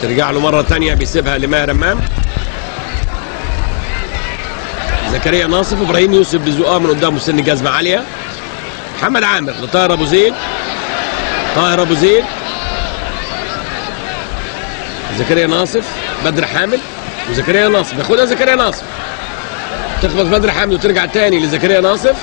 ترجع له مرة تانية بيسيبها لماهر أمام. زكريا ناصف إبراهيم يوسف بيزقها من قدامه سن جزمة عالية محمد عامر لطاهر أبو زيد. طاهر أبو زيد. زكريا ناصف بدر حامل. وزكريا ناصف بياخدها زكريا ناصف. تخبط بدر حامل وترجع تاني لزكريا ناصف.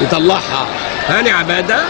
يطلعها هاني عبادة.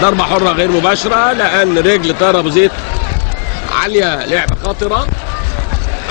ضربة حرة غير مباشرة لأن رجل طاهر أبو زيد. عالية لعبة خاطرة.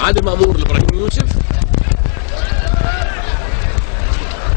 عادل مأمور لإبراهيم يوسف.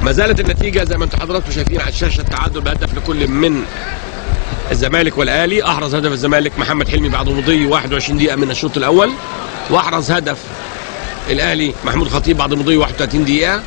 ما زالت النتيجة زي ما أنتم حضراتكم شايفين على الشاشة التعادل بهدف لكل من الزمالك والأهلي. أحرز هدف الزمالك محمد حلمي بعد مضي 21 دقيقة من الشوط الأول. وأحرز هدف الأهلي محمود خطيب بعد مضي 31 دقيقة.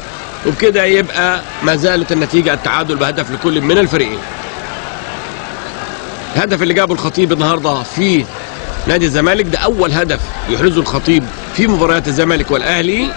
وبكده يبقى ما زالت النتيجة التعادل بهدف لكل من الفريقين. الهدف اللي جابه الخطيب النهارده في نادي الزمالك ده أول هدف يحرزه الخطيب في مباريات الزمالك والأهلي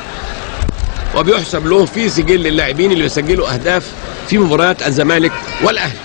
وبيحسب له في سجل اللاعبين اللي بيسجلوا أهداف في مباريات الزمالك والأهلي.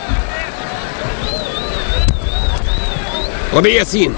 ربيع ياسين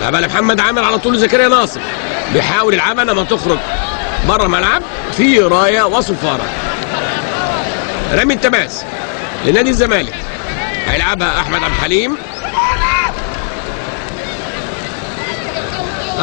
لعبها لمحمد عامر على طول زكريا ناصر بيحاول يلعبها لما تخرج بره الملعب في راية وصفارة. رمي التماس لنادي الزمالك هيلعبها أحمد عبد الحليم.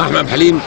أحمد عبد الحليم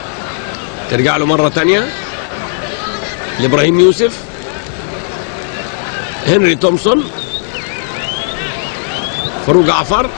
ترجع له مرة تانية لإبراهيم يوسف هنري تومسون فاروق جعفر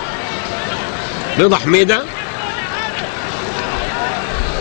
رضا حميدة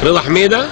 رضا حميدة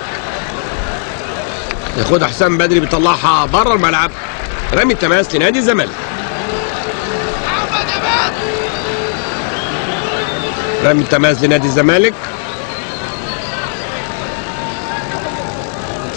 ياخدها حسام بدري بيطلعها بره الملعب رمي التماس لنادي الزمالك. رمي التماس لنادي الزمالك.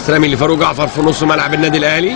رمي لفاروق جعفر في نص ملعب النادي الأهلي.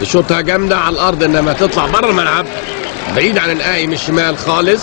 بشوطها جامدة على الأرض إنما تطلع بره الملعب بعيد عن القايم الشمال خالص.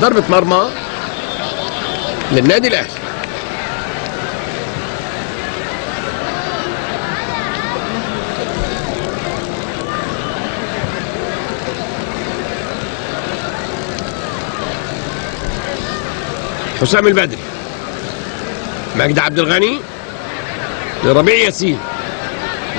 ضربة مرمى للنادي الأهلي. حسام البدري. مجدي عبد الغني. لربيع ياسين.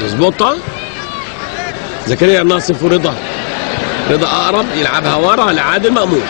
يظبطها زكريا الناصف ورضا. رضا أقرب يلعبها ورا لعادل مأمون.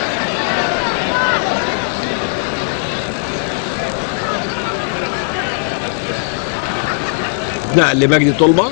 نقل لمجدي طلبة.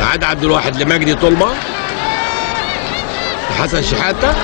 لعاد عبد الواحد لمجدي طلبة. حسن شحاتة.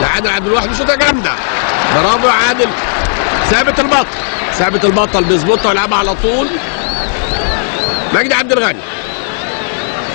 لعادل عبد الواحد بشوطة جامدة. برافو يا عادل. ثابت البطل ثابت البطل بيظبطها ويلعبها على طول. مجدي عبد الغني.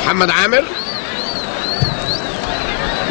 محمد عامر.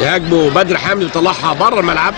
يهاجمه بدر حامد يطلعها بره الملعب.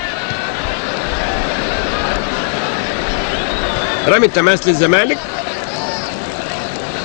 رمي التماس للزمالك.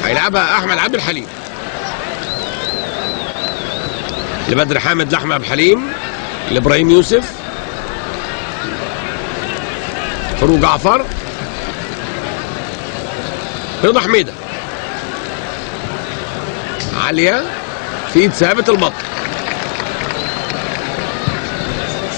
هيلعبها أحمد عبد الحليم. لبدر حامد لأحمد عبد الحليم. لإبراهيم يوسف. فاروق جعفر. رضا حميدة. عالية في إيد ثابت البطل.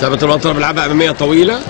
ثابت البطل بيلعبها أمامية طويلة.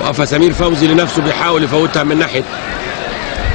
وقفها سمير فوزي لنفسه بيحاول يفوتها من ناحية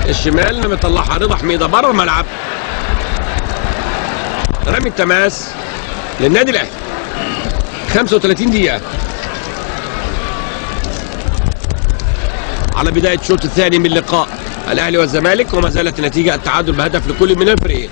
الشمال. انما يطلعها رضا حميدة بره الملعب. رمي التماس للنادي الأهلي. 35 دقيقة. على بداية الشوط الثاني من لقاء الأهلي والزمالك وما زالت النتيجه التعادل بهدف لكل من الفريقين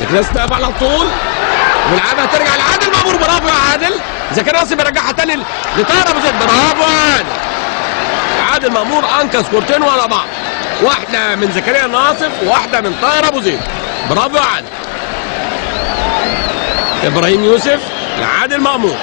زكريا استقبل على طول. ويلعبها ترجع لعادل مامور. برافو يا عادل. زكريا ناصر بيرجعها تاني لطاهر أبو زيد. برافو يا عادل. عادل مامور أنقذ كورتين ورا بعض. واحدة من زكريا ناصف وواحده من طاهر أبو زيد. برافو يا عادل. إبراهيم يوسف لعادل مامور.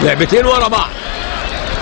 لعبتين ورا بعض.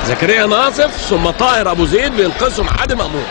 زكريا ناصف ثم طاهر أبو زيد بينقذهم عادل مامور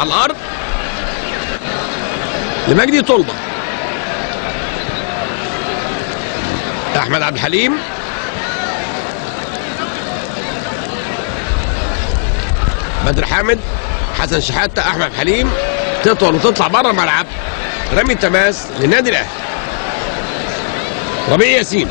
على الأرض. لمجدي طلبة. أحمد عبد الحليم. بدر حامد. حسن شحاتة أحمد عبد الحليم. تطول وتطلع بره الملعب. رمي التماس للنادي الأهلي. ربيع ياسين.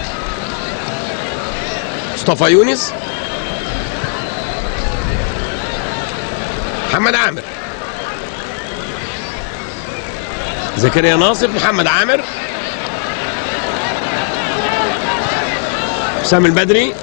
مصطفى يونس. محمد عامر. زكريا ناصف محمد عامر. حسام البدري.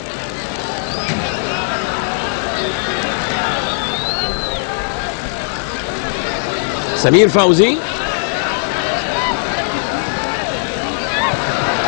سمير فوزي.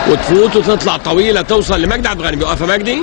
وتفوت وتطلع طويلة توصل لمجدي عبد الغني بيوقفها مجدي.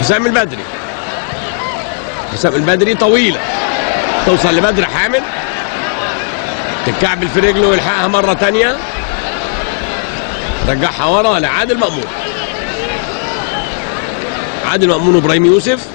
حسام البدري. حسام البدري طويله توصل لبدر حامد تتكعبل في رجله ويلحقها مرة تانية. رجعها ورا لعادل مأمون. عادل مأمون وإبراهيم يوسف.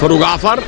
فاروق جعفر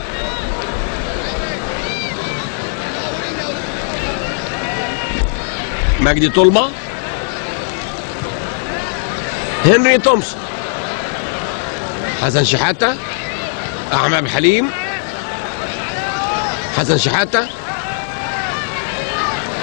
مجدي طلبة. هنري تومسون. حسن شحاتة احمد عبد الحليم حسن شحاتة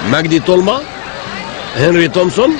مجدي طلبه هنري تومسون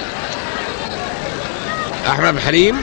احمد عبد الحليم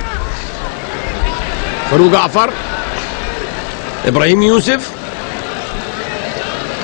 فاروق جعفر إبراهيم يوسف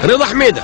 رضا حميدة.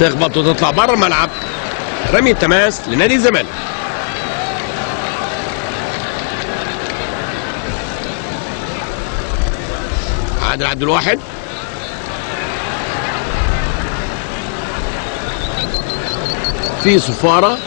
تخبط وتطلع بره الملعب رمي التماس لنادي الزمالك. عادل عبد الواحد. في صفارة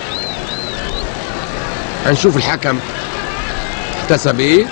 هنشوف الحكم احتسب إيه.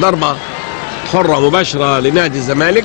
ضربة حرة مباشرة لنادي الزمالك.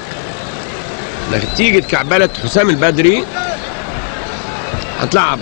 نتيجة كعبلة حسام البدري. هتلعب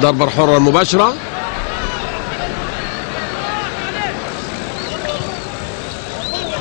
ضربة حرة مباشرة.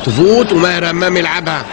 تفوت وماهر امام يلعبها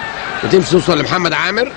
وتمشي توصل لمحمد عامر.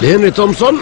لهنري تومسون.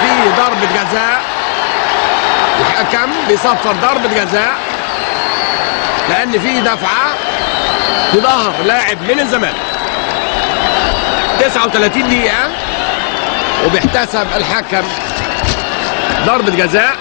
في ضربة جزاء. الحكم بيصفر ضربة جزاء. لأن في دفعة في ظهر لاعب من الزمالك. 39 دقيقة. وبيحتسب الحكم. ضربة جزاء.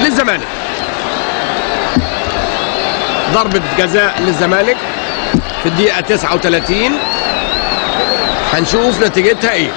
للزمالك. ضربة جزاء للزمالك في الدقيقة 39 هنشوف نتيجتها إيه.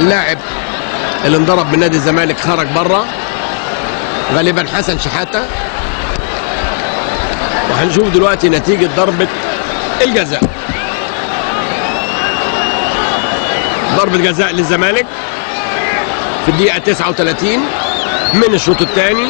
اللاعب اللي انضرب من نادي الزمالك خرج بره غالبا حسن شحاتة. وهنشوف دلوقتي نتيجة ضربة الجزاء. ضربة جزاء للزمالك في الدقيقة 39 من الشوط الثاني.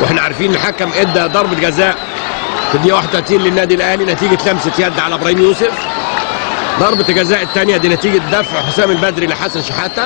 وإحنا عارفين الحكم إدى ضربة جزاء في الدقيقة 31 للنادي الأهلي نتيجة لمسة يد على إبراهيم يوسف. ضربة الجزاء الثانية دي نتيجة دفع حسام البدري لحسن شحاتة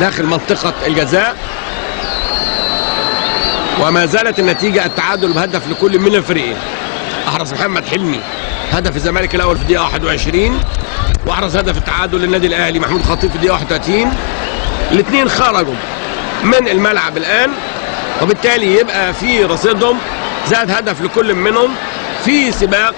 داخل منطقة الجزاء. وما زالت النتيجة التعادل بهدف لكل من الفريقين. أحرز محمد حلمي هدف الزمالك الأول في الدقيقة 21 وأحرز هدف التعادل للنادي الأهلي محمود خطيب في الدقيقة 31 الاثنين خرجوا من الملعب الآن وبالتالي يبقى في رصيدهم زاد هدف لكل منهم في سباق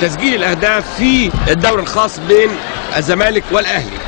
تسجيل الأهداف في الدوري الخاص بين الزمالك والأهلي.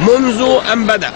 منذ أن بدأ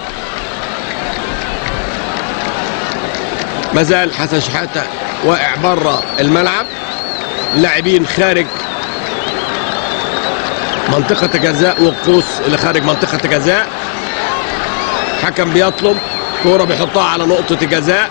ما زال حسن شحاتة واقع بره الملعب. اللاعبين خارج منطقة الجزاء والقوس اللي خارج منطقة الجزاء حكم بيطلب كورة بيحطها على نقطة الجزاء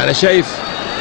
أنا شايف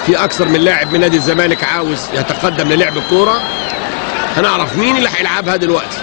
في أكثر من لاعب من نادي الزمالك عاوز يتقدم للعب الكورة. هنعرف مين اللي هيلعبها دلوقتي.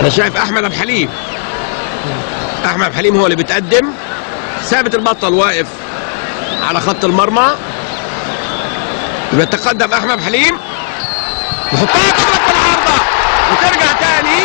أنا شايف أحمد عبد الحليم. أحمد عبد الحليم هو اللي بيتقدم ثابت البطل واقف على خط المرمى. بيتقدم أحمد عبد الحليم. يحطها في العارضة. وترجع تاني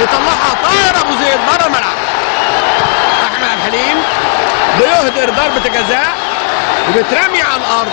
يطلعها طاهر أبو زيد بره الملعب. أحمد عبد الحليم بيهدر ضربة الجزاء وبترمي على الأرض.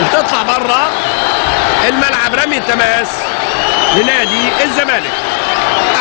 وبتطلع بره الملعب رمي التماس لنادي الزمالك.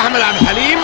احمد عبد الحليم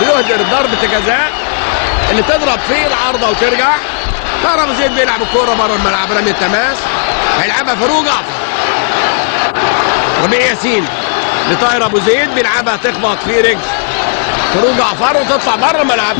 بيهدر ضربه جزاء اللي تضرب في العارضة وترجع. طاهر ابو زيد بيلعب الكورة بره الملعب رمي التماس. هيلعبها فاروق جعفر ربيع ياسين لطاهر أبو زيد بيلعبها تخبط في رجل. فاروق جعفر وتطلع بره الملعب.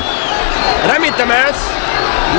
رمي التماس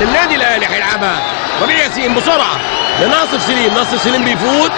للنادي الأهلي هيلعبها ربيع ياسين بسرعة لناصر سليم. ناصر سليم بيفوت.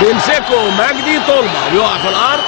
بيمسكه مجدي طلبة بيقع في الأرض.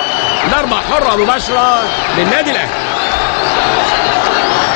ضربة حرة مباشرة للنادي الأهلي.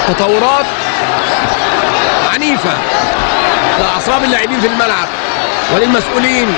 تطورات عنيفة لاعصاب اللاعبين في الملعب وللمسؤولين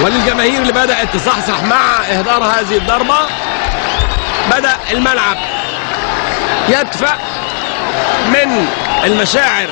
وللجماهير اللي بدأت تصحصح مع إهدار هذه الضربة. بدأ الملعب يدفع من المشاعر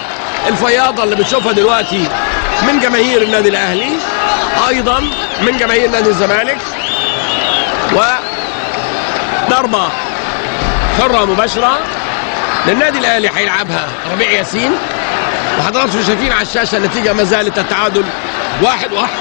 الفياضة اللي بتشوفها دلوقتي من جماهير النادي الأهلي أيضا من جماهير نادي الزمالك. وضربه حرة مباشرة للنادي الأهلي هيلعبها ربيع ياسين. وحضراتكم شايفين على الشاشة النتيجة ما زالت التعادل واحد واحد.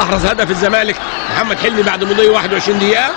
أحرز هدف الزمالك محمد حلمي بعد مضي 21 دقيقة.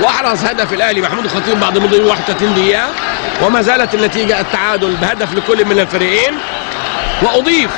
وأحرز هدف الأهلي محمود الخطيب بعد مضي 31 دقيقة. وما زالت النتيجة التعادل بهدف لكل من الفريقين. وأضيف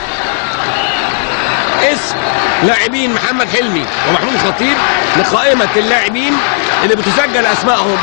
اسم لاعبين محمد حلمي ومحمود الخطيب لقائمة اللاعبين اللي بتسجل أسمائهم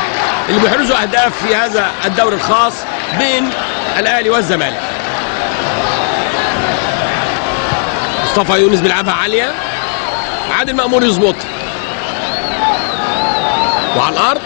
اللي بيحرزوا أهداف في هذا الدوري الخاص بين الأهلي والزمالك. مصطفى يونس بيلعبها عالية. عادل مأمور يظبط. وعلى الأرض.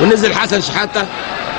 ونزل حسن شحاتة.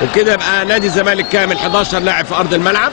وبكده يبقى نادي الزمالك كامل 11 لاعب في أرض الملعب.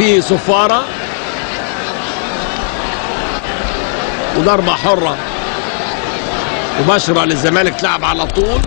في صفارة. وضربة حرة مباشرة للزمالك تلعب على طول.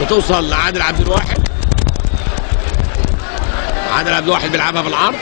وتوصل لعادل عبد الواحد. عادل عبد الواحد بيلعبها بالعرض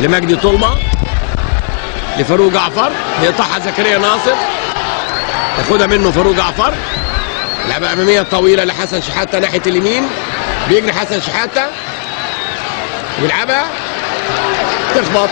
لمجدي طلبة. لفاروق جعفر. بيقطعها زكريا ناصر. ياخدها منه فاروق جعفر. لعبة أمامية طويلة لحسن شحاتة ناحية اليمين. بيجري حسن شحاتة. وبيلعبها تخبط.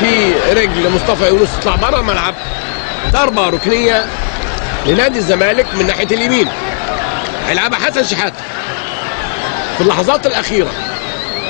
في رجل مصطفى يونس تطلع بره الملعب. ضربة ركنية لنادي الزمالك من ناحية اليمين. هيلعبها حسن شحاتة في اللحظات الأخيرة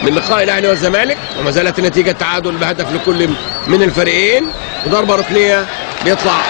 من لقاء الأهلي والزمالك وما زالت النتيجة تعادل بهدف لكل من الفريقين. وضربة ركنية بيطلع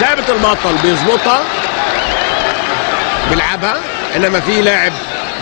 ثابت البطل بيظبطها بيلعبها. إنما في لاعب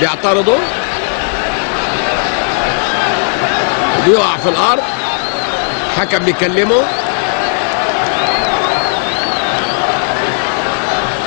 بيعترضه. بيقع في الأرض. حكم بيكلمه.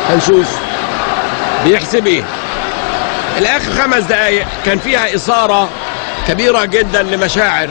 هنشوف بيحسب إيه. الآخر خمس دقايق كان فيها إثارة كبيرة جدا لمشاعر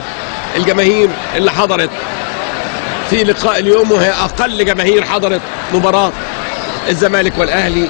الجماهير اللي حضرت. في لقاء اليوم وهي أقل جماهير حضرت مباراة الزمالك والأهلي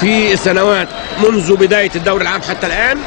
في السنوات منذ بداية الدوري العام حتى الآن.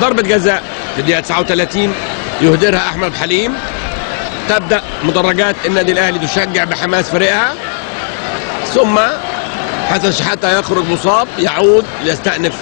ضربة جزاء. في الدقيقة 39 يهدرها أحمد حليم. تبدأ مدرجات النادي الأهلي تشجع بحماس فريقها. ثم حسن شحاتة يخرج مصاب يعود ليستأنف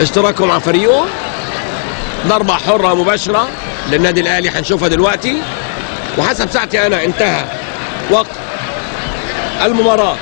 اشتراكه مع فريقه. ضربة حرة مباشرة للنادي الأهلي هنشوفها دلوقتي. وحسب ساعتي أنا انتهى وقت المباراة.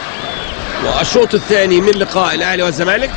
والشوط الثاني من لقاء الأهلي والزمالك.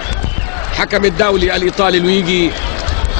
حكم الدولي الإيطالي لويجي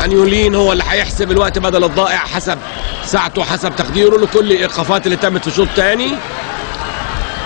أنيولين هو اللي هيحسب الوقت بدل الضائع حسب ساعته حسب تقديره لكل الإيقافات اللي تمت في الشوط الثاني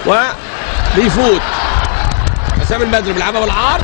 وبيفوت حسام البدر بيلعبها بالعرض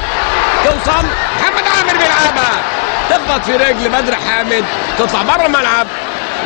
توصل. محمد عامر بيلعبها. تخبط في رجل بدر حامد. تطلع بره الملعب.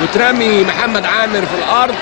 وترمي محمد عامر في الأرض.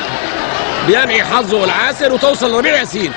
بينعي حظه العاسر وتوصل لربيع ياسين.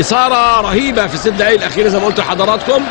إثارة رهيبة في الست دقائق الأخيرة زي ما قلت لحضراتكم.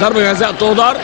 ضربة جزاء تهدر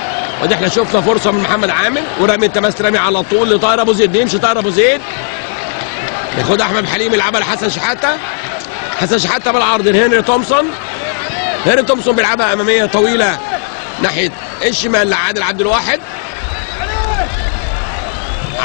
ودي إحنا شفنا فرصة من محمد عامر ورمي التماس رمي على طول لطاهر أبو زيد. يمشي طاهر أبو زيد. ياخد أحمد حليم يلعبها لحسن شحاتة. حسن شحاتة بالعرض لهنري تومسون. هنري تومسون بيلعبها أمامية طويلة ناحية الشمال لعادل عبد الواحد.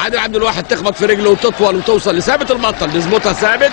عادل عبد الواحد تخبط في رجله وتطول وتوصل لثابت البطل. بيظبطها ثابت.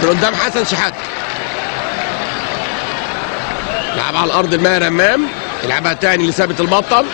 من قدام حسن شحاتة. لعبها على الأرض الماهر أمام. يلعبها تاني لثابت البطل.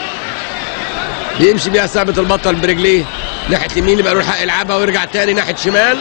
بيمشي بيها ثابت البطل برجليه ناحية اليمين يبقى له الحق يلعبها ويرجع تاني ناحية شمال.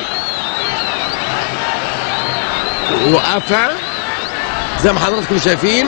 وقفها. زي ما حضراتكم شايفين.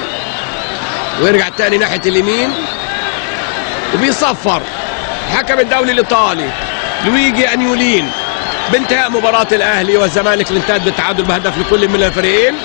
ويرجع تاني ناحية اليمين. وبيصفر. الحكم الدولي الإيطالي لويجي أنيولين بانتهاء مباراة الأهلي والزمالك اللي انتهت بالتعادل بهدف لكل من الفريقين.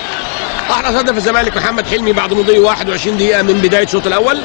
أحرز هدف الزمالك محمد حلمي بعد مضي 21 دقيقة من بداية الشوط الأول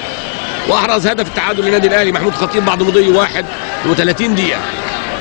وأحرز هدف التعادل للنادي الأهلي محمود خطيب بعد مضي 31 دقيقة.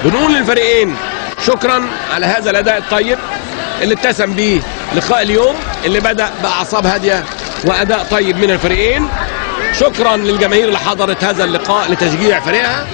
بنقول للفريقين شكرا على هذا الأداء الطيب اللي اتسم به لقاء اليوم اللي بدأ بأعصاب هادية وأداء طيب من الفريقين. شكرا للجماهير اللي حضرت هذا اللقاء لتشجيع فريقها.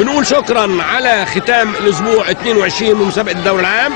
بنقول شكرا على ختام الأسبوع 22 من مسابقة الدوري العام.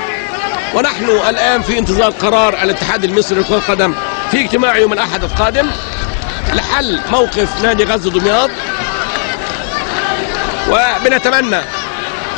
ونحن الآن في انتظار قرار الاتحاد المصري لكرة القدم في اجتماع يوم الأحد القادم لحل موقف نادي غزة دمياط. وبنتمنى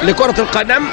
لكرة القدم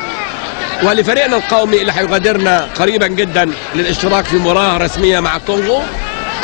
ولفريقنا القومي اللي هيغادرنا قريبا جدا للاشتراك في مباراة رسمية مع الكونغو.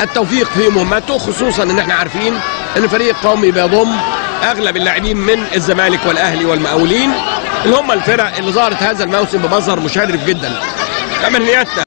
التوفيق في مهمته خصوصا إن إحنا عارفين إن الفريق القومي بيضم أغلب اللاعبين من الزمالك والأهلي والمقاولين اللي هم الفرق اللي ظهرت هذا الموسم بمظهر مشرف جدا. تمنياتنا